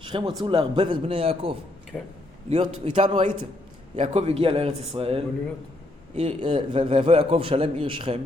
שכם רצו לערבב את בני יעקב. כן. להיות, איתנו הייתם. יעקב הגיע לארץ ישראל, אה, ויבוא יעקב שלם עיר שכם,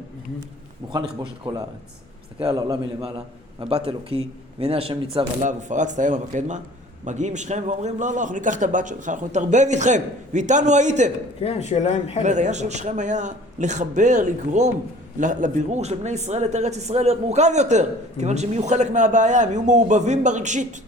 מוכן לכבוש את כל הארץ. מסתכל על העולם מלמעלה, מבט אלוקי, והנה השם ניצב עליו, ופרץ את הים וקדמה. מגיעים שכם ואומרים, לא, לא, אנחנו ניקח את הבת שלך, אנחנו נתערבב איתכם, ואיתנו הייתם. כן, להם זאת אומרת, העניין של חלק. שכם היה לחבר, לגרום לבירור של בני ישראל את ארץ ישראל להיות מורכב יותר, כיוון שהם יהיו חלק מהבעיה, הם יהיו מעורבבים ברגשית.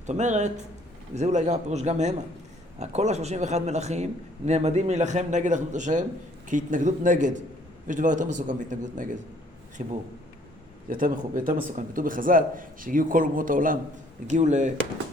זאת אומרת, וזה אולי גם הפירוש גם מהמה, כל ה-31 מלכים נעמדים להילחם נגד אחדות השם כהתנגדות נגד. יש דבר יותר מסוכן מהתנגדות נגד, חיבור. זה יותר, יותר מסוכן. כתוב בחז"ל שהגיעו כל אומות העולם, הגיעו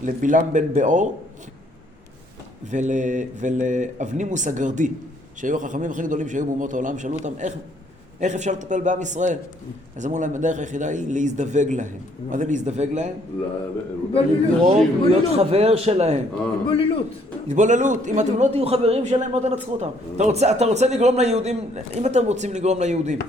לבלעם בן באור ול, ולאבנימוס הגרדי, שהיו החכמים הכי גדולים שהיו באומות העולם, שאלו אותם איך, איך אפשר לטפל בעם ישראל? אז אמרו להם, הדרך היחידה היא להזדווג להם. מה זה להזדווג להם? לגרום להיות חבר שלהם. התבוללות. התבוללות. אם אתם לא תהיו חברים שלהם, לא תנצחו אותם. אתה רוצה, אתה רוצה לגרום ליהודים, אם אתם רוצים לגרום ליהודים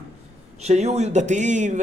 שיהיו דתיים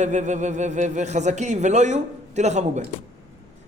וחזקים ולא יהיו, תילחמו בהם.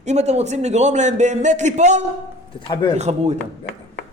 אם אתם רוצים לגרום להם באמת ליפול, תתחבר. תחברו איתם.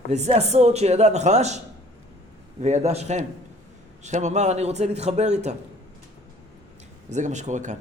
וזה הסוד שידע נחש וידע שכם. שכם אמר, אני רוצה להתחבר איתם. וזה גם מה שקורה כאן.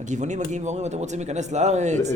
הגבעונים מגיעים ואומרים, אתם רוצים להיכנס לארץ,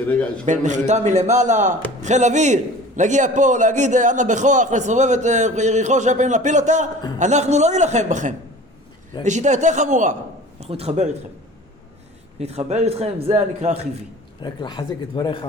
כאן- בנחיתה מלמעלה, חיל אוויר, להגיע פה, להגיד, אה, אנא בכוח, לסובב את אה, יריחו, שבע פעמים להפיל אותה, אנחנו לא נילחם בכם. יש שיטה יותר חמורה, אנחנו נתחבר איתכם. נתחבר איתכם, זה הנקרא חיבי. רק לחזק את דבריך,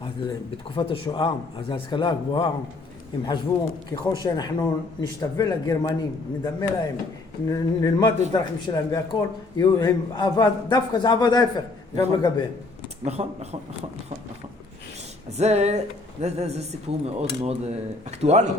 אז בתקופת השואה, אז ההשכלה הגבוהה, הם חשבו ככל שאנחנו נשתווה לגרמנים, נדמה להם, נלמד את הדרכים שלהם והכל, יהיו, הם עבד, דווקא זה עבד ההפך, גם נכון. לגביהם. נכון, נכון, נכון, נכון, נכון. אז זה, זה, זה, זה סיפור מאוד מאוד אה, אקטואלי,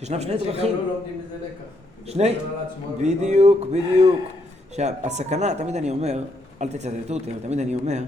שישנם שני דרכים. לא לומדים מזה לקח. שני, עצמו, בדיוק, בדיוק. עכשיו, הסכנה, תמיד אני אומר, אל תצטטו אותי, אבל תמיד אני אומר,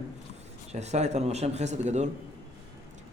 שעשה איתנו השם חסד גדול,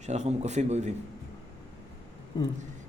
שאנחנו מוקפים באויבים.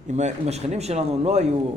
אם, ה- אם השכנים שלנו לא היו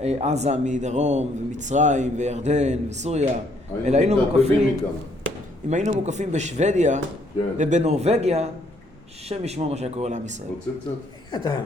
אה, עזה מדרום, ומצרים, וירדן, וסוריה, אלא היינו מוקפים. אם היינו מוקפים בשוודיה כן. ובנורבגיה, השם ישמור מה שהיה קורה לעם ישראל. רוצה קצת? אתה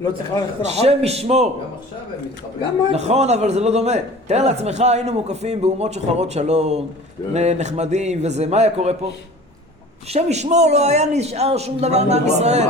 לא צריך ללכת רחוק. השם ישמור. גם עכשיו הם מתחברים. נכון, אבל זה לא דומה. תאר לעצמך, היינו מוקפים באומות שוחרות שלום, כן. נחמדים וזה, מה היה קורה פה? השם ישמור, לא היה נשאר שום דבר מעם ישראל.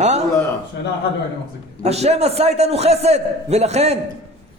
אה? לא. השם עשה איתנו חסד, ולכן,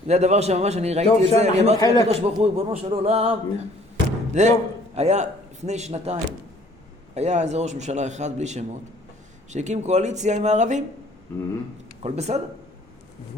זה הדבר שממש אני ראיתי את זה, אני אמרתי. לקדוש ברוך הוא, ריבונו של עולם, זה היה לפני שנתיים, היה איזה ראש ממשלה אחד, בלי שמות, שהקים קואליציה עם הערבים, מהמם. הכל בסדר.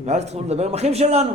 ואז התחילו לדבר עם אחים שלנו.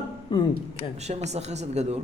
כן. השם עשה חסד גדול,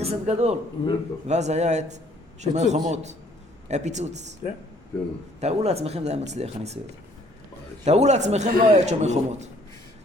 חסד גדול. בטח. ואז היה את שומר. חומות, היה פיצוץ. כן. תארו לעצמכם זה היה מצליח הניסוי הזה. תארו לעצמכם לא היה את שומר חומות.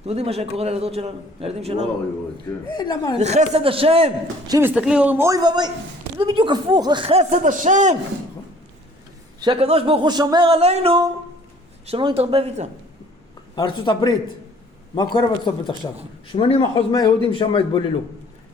אתם יודעים מה שהיה קורה לילדות שלנו, לילדים שלנו? כן. אה? זה חסד השם! כשמסתכלים ואומרים אוי ואבוי, זה בדיוק הפוך, זה חסד השם! שהקדוש ברוך הוא שומר עלינו, שלא נתערבב איתם. ארצות הברית, מה קורה בארצות הברית עכשיו? 80% מהיהודים שם התבוללו.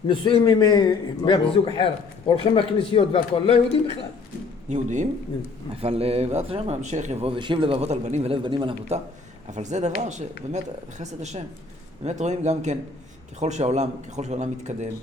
נשואים עם אה, בן זוג אחר, הולכים לכנסיות והכל, לא יהודים בכלל. יהודים, אבל אה, בעזרת השם ההמשך יבוא וישיב לב אבות על בנים ולב בנים על אבותה. אבל זה דבר שבאמת, חסד השם. באמת רואים גם כן, ככל שהעולם, ככל שהעולם מתקדם,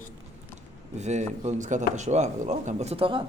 ופה הזכרת את השואה, אבל לא, גם בארצות ערב,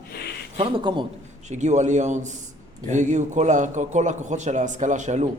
בכל המקומות, שהגיעו אליאנס, כן. והגיעו כל, ה, כל, כל הכוחות של ההשכלה שעלו,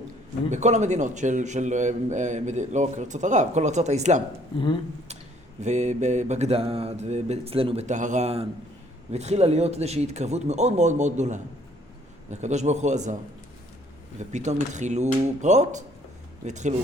בכל המדינות של, של אה, אה, לא רק ארצות ערב, כל ארצות האסלאם. ובבגדד, ואצלנו בטהרן, והתחילה להיות איזושהי התקרבות מאוד מאוד מאוד גדולה. והקדוש ברוך הוא עזר, ופתאום התחילו פרעות, והתחילו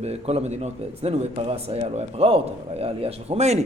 בכל המדינות, אצלנו בפרס היה, לא היה פרעות, אבל היה עלייה של חומייני,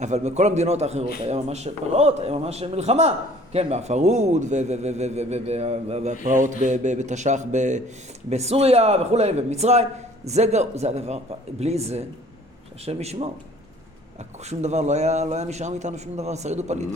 אבל בכל המדינות האחרות היה ממש פרעות, היה ממש מלחמה, כן, בהפרהוד, והפרעות בתש"ח בסוריה וכולי, ובמצרים, זה, הדבר, בלי זה, שהשם ישמור. שום דבר לא היה, לא היה נשאר מאיתנו שום דבר, שריד ופליט.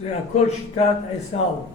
זה הכל שיטת עשו.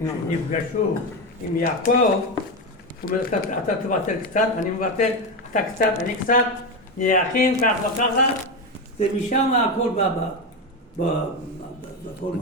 נפגשו עם יעקב, הוא אומר, "אתה- אתה תוותר קצת, אני מוותר, אתה קצת, אני קצת, נהיה אחים, ככה וככה, ומשם הכל בא.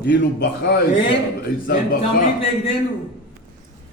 כאילו בכה הם עשיו, עשיו הם. תמיד נגדנו.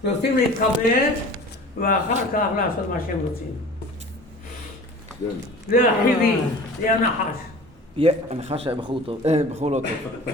רוצים להתחבר, ואחר כך לעשות מה שהם רוצים. זה החיבי, זה הנחש. הנחש היה בחור טוב, אה, בחור לא טוב.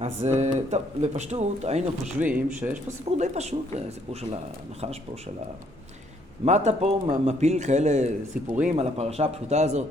אז אה, טוב, בפשטות היינו חושבים שיש פה סיפור די פשוט, אה, סיפור של הנחש פה, של ה... מה אתה פה מפיל כאלה סיפורים על הפרשה הפשוטה הזאת?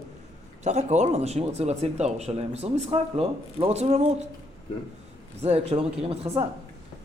בסך הכל אנשים רצו להציל את האור שלהם, עשו משחק, לא? לא רצו למות. כן. זה כשלא מכירים את חז"ל.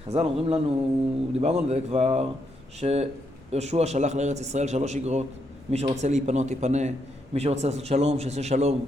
חז"ל אומרים לנו, דיברנו על זה כבר, שיהושע שלח לארץ ישראל שלוש אגרות. מי שרוצה להיפנות, ייפנה. מי שרוצה לעשות שלום, שיעשה שלום.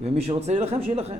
ומי שרוצה להילחם, שיילחם.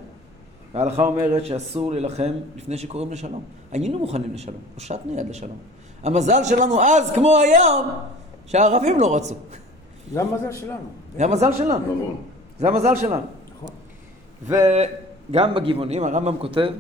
ההלכה אומרת שאסור להילחם לפני שקוראים לשלום. היינו מוכנים לשלום, הושטנו יד לשלום. המזל שלנו אז, כמו היום, שהערבים לא רצו. זה המזל שלנו. זה המזל שלנו. זה המזל שלנו. נכון. וגם בגבעונים, הרמב"ם כותב,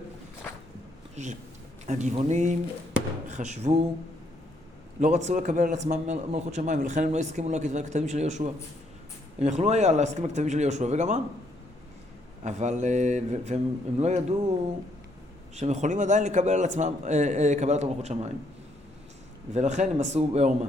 הגבעונים חשבו, לא רצו לקבל על עצמם מלכות שמיים, ולכן הם לא הסכימו לכתבים של יהושע. הם יכלו היה להסכים לכתבים של יהושע וגמרנו. אבל, אה, והם הם לא ידעו שהם יכולים עדיין לקבל על עצמם, אה, אה, קבלת מלכות שמיים. ולכן הם עשו בעורמה.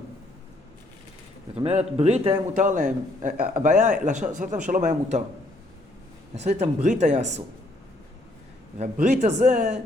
זאת אומרת, ברית היה מותר להם, הבעיה, לעשות איתם שלום היה מותר. לעשות איתם ברית היה אסור. והברית הזה,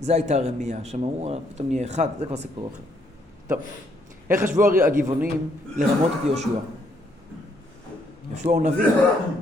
זה הייתה רמייה, שהם אמרו, פתאום נהיה אחד, זה כבר סיפור אחר. טוב, איך חשבו הגבעונים לרמות את יהושע? יהושע הוא נביא,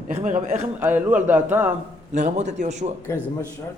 איך, מרמ... איך הם העלו על דעתם לרמות את יהושע? כן, זה מה ששאלת.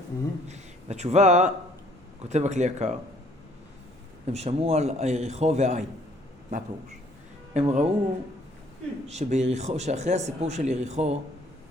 התשובה, כותב הכלי יקר, הם שמעו על היריחו והעי. מה הפירוש? הם ראו שביריחו, שאחרי הסיפור של יריחו,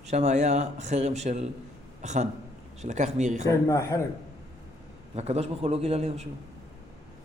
שם היה החרם של אחן, שלקח מיריחו. כן, מהחרם. והקדוש ברוך הוא לא גילה ליהושע.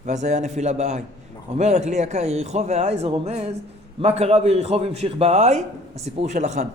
ואז היה נפילה בעי. נכון. אומר הכלי יקר, יריחו והעי זה רומז, מה קרה ביריחו והמשיך בעי? הסיפור של אחן.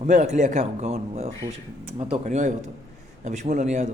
אומר הכלי יקר, הוא גאון, הוא היה בחור ש... מתוק, אני אוהב אותו. רבי שמואל הניאדו.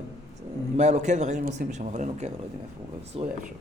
אם היה לו קבר, היינו נוסעים לשם, אבל אין לו קבר, לא יודעים איפה הוא, בסוריה איפשהו.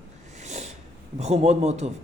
בחור מאוד מאוד טוב.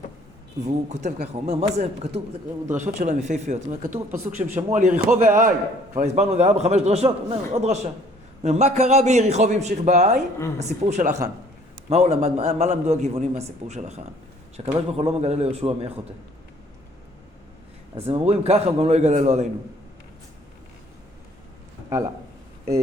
והוא כותב ככה, הוא אומר, מה זה, כתוב, דרשות שלו הם יפהפיות. הוא אומר, כתוב בפסוק שהם שמעו על יריחו והעי. כבר הסברנו את זה ארבע, חמש דרשות. הוא אומר, עוד דרשה. הוא אומר, מה קרה ביריחו והמשיך בעי? הסיפור של אחן. מה הוא למד, מה, מה למדו הגבעונים מהסיפור של אחן? שהקדוש ברוך הוא לא מגלה ליהושע מי החוטא. אז הם אמרו, אם ככה, הוא גם לא יגלה לו עלינו. הלאה. אה,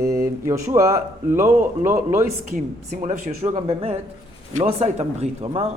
יהושע לא, לא, לא הסכים, שימו לב שיהושע גם באמת לא עשה איתם ברית, הוא אמר,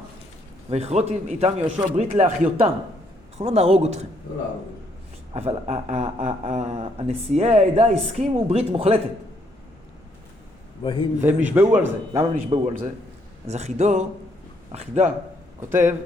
ויכרות איתם יהושע ברית להחיותם, אנחנו לא נהרוג אתכם. לא. אבל הנשיאי העדה הסכימו ברית מוחלטת, והם נשבעו על זה. למה הם נשבעו על זה? אז אחידו, אחידה, כותב,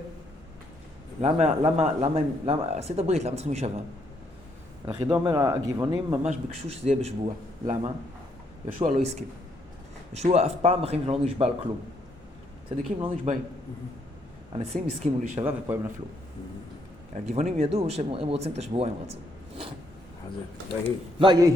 למה, למה, למה, למה, עשית ברית, למה צריכים להישבע? אחידו אומר, הגבעונים ממש ביקשו שזה יהיה בשבועה. למה? יהושע לא הסכים. יהושע אף פעם בחיים שלו לא נשבע על כלום. צדיקים לא נשבעים. הנשיאים הסכימו להישבע ופה הם נפלו. הגבעונים ידעו שהם הם רוצים את השבועה, הם רצו. ויהי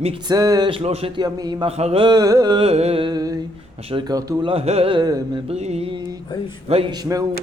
מקצה שלושת ימים אחרי אשר כרתו להם ברית וישמעו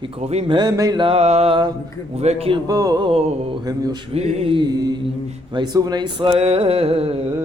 כי קרובים הם אליו ובקרבו הם יושבים וייסעו בני ישראל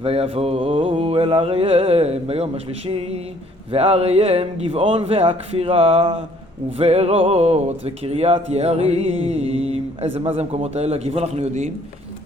ויבואו אל עריהם ביום השלישי ועריהם גבעון והכפירה ובארות וקריית יערים. איזה, מה זה המקומות האלה? גבעון אנחנו יודעים.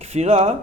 כפירה,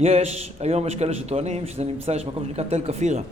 יש, היום יש כאלה שטוענים שזה נמצא, יש מקום שנקרא תל כפירה.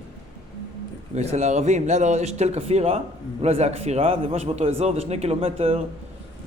ואצל הערבים, ליד הר- יש תל כפירה, אולי זה הכפירה, זה ממש באותו אזור, זה שני קילומטר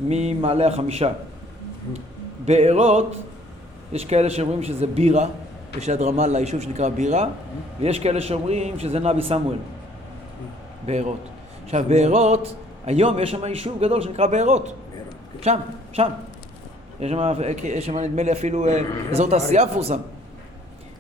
ממעלה החמישה. בארות, יש כאלה שאומרים שזה בירה, יש ליד רמאללה יישוב שנקרא בירה, ויש כאלה שאומרים שזה נבי סמואל, בארות. עכשיו, בארות, היום יש שם יישוב גדול שנקרא בארות. שם, שם. יש שם, נדמה לי אפילו אה, אזור תעשייה מפורסם.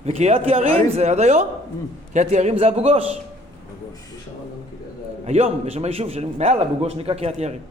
וקריית יערים זה עד היום. קריית יערים זה אבו גוש. היום יש שם יישוב שמעל אבו גוש שנקרא קריית יערים.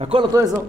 הכל אותו אזור.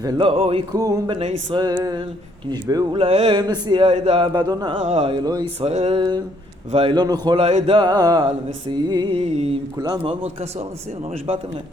ולא יקום בני ישראל, כי נשבעו להם נשיא העדה באדוני אלוהי ישראל, וילונו כל העדה על הנשיאים. כולם מאוד מאוד כעסו על הנשיאים, לא נשבעתם להם.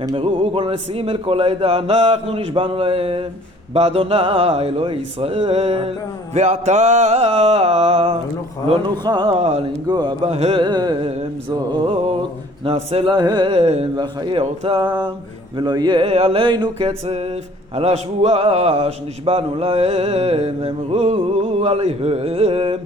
והם הראו כל הנשיאים אל כל העדה, אנחנו נשבענו להם באדוני אלוהי ישראל, ועתה לא נוכל. לא נוכל לנגוע בהם זאת, נעשה להם וחיי אותם, ולא יהיה עלינו קצף על השבועה שנשבענו להם, ואמרו עליהם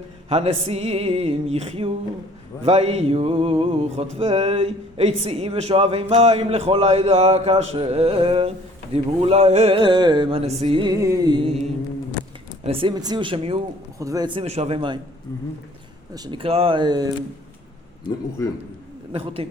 הנשיאים יחיו. ויהיו חוטבי עצים ושואבי מים לכל העדה כאשר דיברו להם הנשיאים. הנשיאים הציעו שהם יהיו חוטבי עצים ושואבי מים. זה שנקרא אה, נמוכים. נחותים.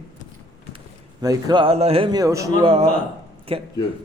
ויקרא להם יהושע, כן.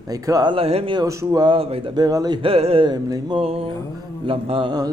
ויקרא להם יהושע, וידבר עליהם לאמור, למה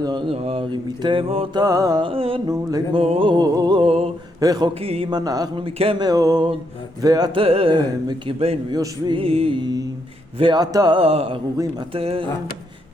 רימיתם אותנו לאמור, רחוקים אנחנו מכם מאוד, ואתם בקרבנו יושבים, ועתה ארורים אתם.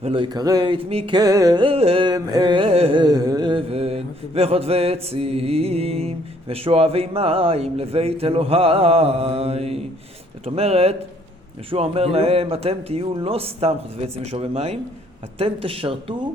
ולא יכרת מכם אבן וחוטבי עצים ושואבי מים לבית אלוהי. זאת אומרת, ישוע אומר להם, אתם תהיו לא סתם חוטבי עצים ושואבי מים, אתם תשרתו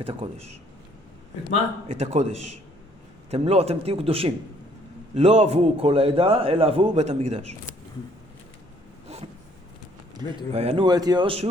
את הקודש. את מה? את הקודש. אתם לא, אתם תהיו קדושים. לא עבור כל העדה, אלא עבור בית המקדש. באמת, הוא- ויענו את יהושע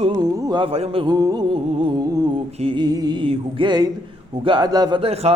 ויאמרו כי הוא גד הוא גד לעבדיך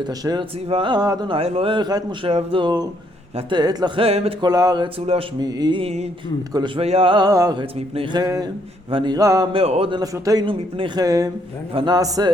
את אשר ציווה אדוני אלוהיך את משה עבדו לתת לכם את כל הארץ ולהשמיד את כל יושבי הארץ מפניכם ונראה מאוד לנפשותינו מפניכם ונעשה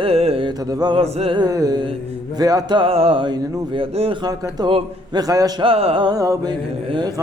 את הדבר הזה. ועתה הננו בידיך כטוב וכישר בעיניך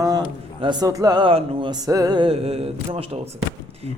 לעשות לנו הסד, זה מה שאתה רוצה.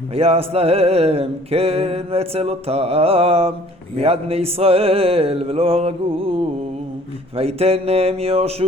ויעש להם כן ואצל אותם מיד בני ישראל ולא הרגו ויתנם יהושע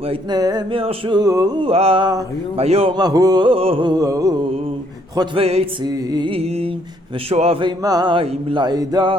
ויתנם יהושע ביום ההוא חוטבי עצים ושואבי מים לעדה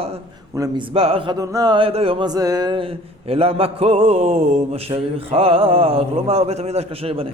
ולמזבח אדוני עד היום הזה אל המקום אשר יבחר כלומר בית המקדש כאשר ייבנה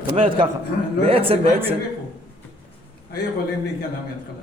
זאת אומרת ככה לא בעצם הם בעצם? היו יכולים להיכנע מההתחלה.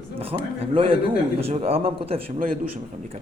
וזהו, נכון, הם לא ידעו, שהרמב"ם כותב, שהם לא ידעו שהם יכולים להיכנע.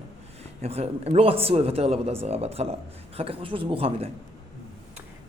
הם, הם לא רצו לוותר על עבודה זרה בהתחלה, אחר כך חשבו שזה מאוחר מדי.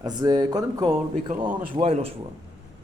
אז אה, קודם כל, בעיקרון, השבועה היא לא שבועה.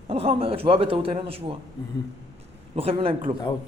ההלכה אומרת, שבועה בטעות איננה שבועה. לא חייבים להם כלום. טעות.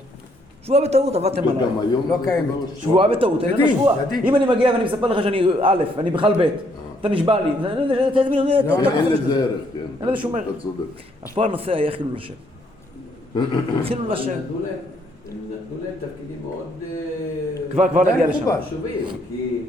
שבועה בטעות, עבדתם עליי. לא קיימת. שבועה בטעות, איננה שבועה. אם אני מגיע ואני מספר לך שאני א', ואני בכלל ב', אתה נשבע לי, לא, אין לזה ערך, כן. אין לזה שום ערך. אתה צודק. אז פה הנושא היה חילול השם. חילול השם. הם נתנו להם תפקידים מאוד אה, כבר, כבר נגיע לשם. חשובים, כי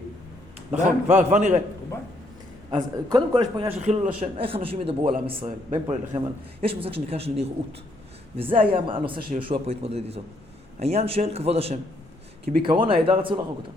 נכון, כבר, כבר נראה. אז קודם כל יש פה עניין של חילול השם, איך אנשים ידברו על עם ישראל, בין פה להילחם על... יש מושג שנקרא של נראות, וזה היה הנושא שיהושע פה התמודד איתו. העניין של כבוד השם. כי בעיקרון העדה רצו להרוג אותם.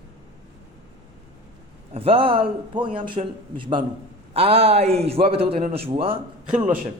אבל פה עניין של נשבענו. איי, שבועה בטעות איננה שבועה, חילול השם.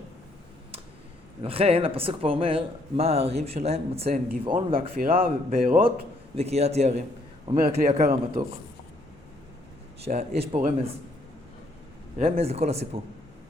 לכן הפסוק פה אומר, מה הערים שלהם? מציין גבעון והכפירה, בארות וקריית יערים. אומר הכלי יקר המתוק, שיש פה רמז. רמז לכל הסיפור.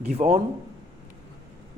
גבעון,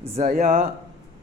זה היה,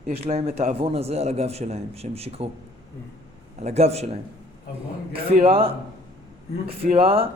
יש להם את העוון הזה על הגב שלהם, שהם שיקרו. על הגב שלהם. כפירה, כפירה,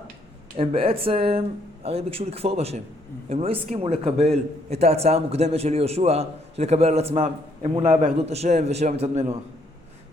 הם בעצם, הרי ביקשו לכפור בשם. הם לא הסכימו לקבל את ההצעה המוקדמת של יהושע, של לקבל על עצמם אמונה באחדות השם ושבע מצוות בני נוח.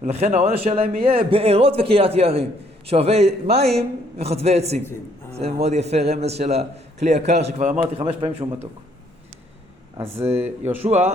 ולכן העונש שלהם יהיה בארות וקריית יערים, שואבי מים וחוטבי עצים. זה מאוד יפה, רמז של הכלי יקר, שכבר אמרתי חמש פעמים שהוא מתוק. אז אה, יהושע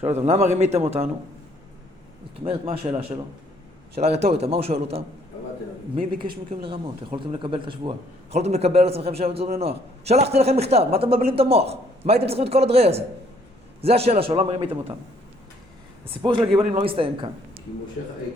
שואל אותם, למה רימיתם אותנו? זאת אומרת, מה השאלה שלו? שאלה רטורית, מה הוא שואל אותם? מי ביקש מכם לרמות? יכולתם לקבל את השבועה. יכולתם לקבל על עצמכם שבע מצוות בני נוח. שלחתי לכם מכתב, מה אתם מבלבלים את המוח? מה הייתם צריכים את כל הדרי הזה? זה השאלה שלו, למה רימיתם אותנו? הסיפור של הגבעונים לא מסתיים כאן. כי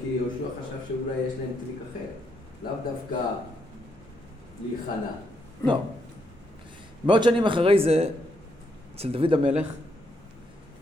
כי יהושע חשב שאולי יש להם טריק אחר, לאו דווקא להיכנע. לא. מאות שנים אחרי זה, אצל דוד המלך,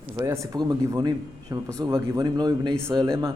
זה היה סיפור עם הגבעונים, שבפסוק והגבעונים לא מבני ישראל המה,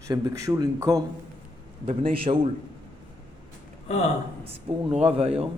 שהם ביקשו לנקום בבני שאול. אה, סיפור נורא ואיום.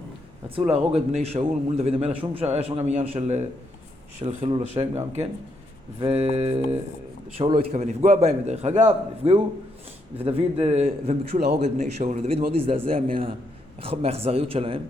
רצו להרוג את בני שאול מול דוד המלך, שום שהיה שם גם עניין של, של חילול השם גם כן, ושאול לא התכוון לפגוע בהם, ודרך אגב, נפגעו, ודוד, אה, והם ביקשו להרוג את בני שאול, ודוד מאוד הזדעזע מה, מהאכזריות שלהם.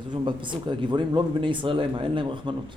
כתוב שם בפסוק, הגבעונים לא מבני ישראל המה, אין להם רחמנות.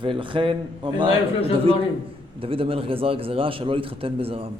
ולכן הוא אמר, דוד. דוד המלך גזר גזירה שלא להתחתן בזרעם.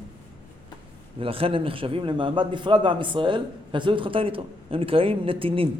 ולכן הם נחשבים למעמד נפרד בעם ישראל, רצו להתחתן איתו. הם נקראים נתינים.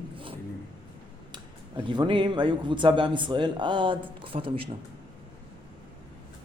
הגבעונים היו קבוצה בעם ישראל עד תקופת המשנה.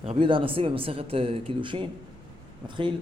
רבי יהודה הנשיא במסכת אה, קידושין מתחיל,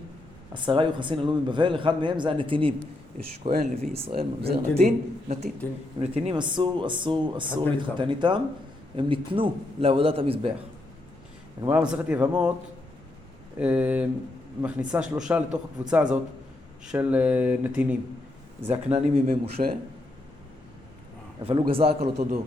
עשרה יוחסין עלו מבבל, אחד מהם זה הנתינים. יש כהן, לוי, ישראל, ממזר. נתין, נתין. נתינים אסור, אסור, אסור להתחתן להתחתן איתם, הם ניתנו לעבודת המזבח. הגמרא במסכת יבמות אה, מכניסה שלושה לתוך הקבוצה הזאת של אה, נתינים. זה הכנענים ימי משה, אבל הוא גזר רק על אותו דור.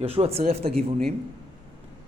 יהושע צירף את הגבעונים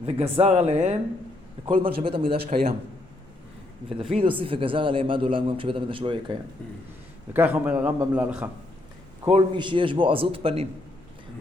וגזר עליהם לכל זמן שבית המקדש קיים. ודוד הוסיף וגזר עליהם עד עולם גם כשבית המקדש לא יהיה קיים. וכך אומר הרמב"ם להלכה. כל מי שיש בו עזות פנים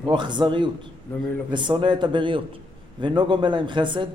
או אכזריות לא לא. ושונא את הבריות ואינו גומל להם חסד,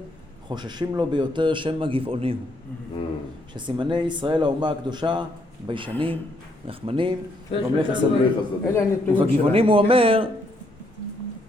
חוששים לו ביותר שמא גבעוני הוא. שסימני ישראל האומה הקדושה, ביישנים, נחמנים, גומלי חסד. גומלי חסדים. אלה הנתונים ובגבעונים הוא אומר,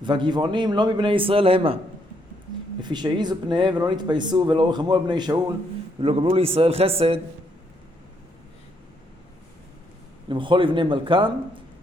והגבעונים לא מבני ישראל המה. לפי שהעיזו פניהם ולא נתפייסו ולא רחמו על בני שאול ולא גמלו לישראל חסד למחול לבני מלכם,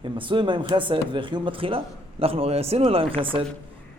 הם עשו עמהם חסד והחיו בתחילה. אנחנו הרי עשינו להם חסד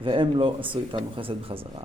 והם לא עשו איתנו חסד בחזרה.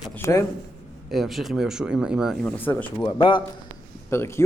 בעזרת השם, אה, נמשיך עם, עם, עם, עם הנושא בשבוע הבא, פרק י'.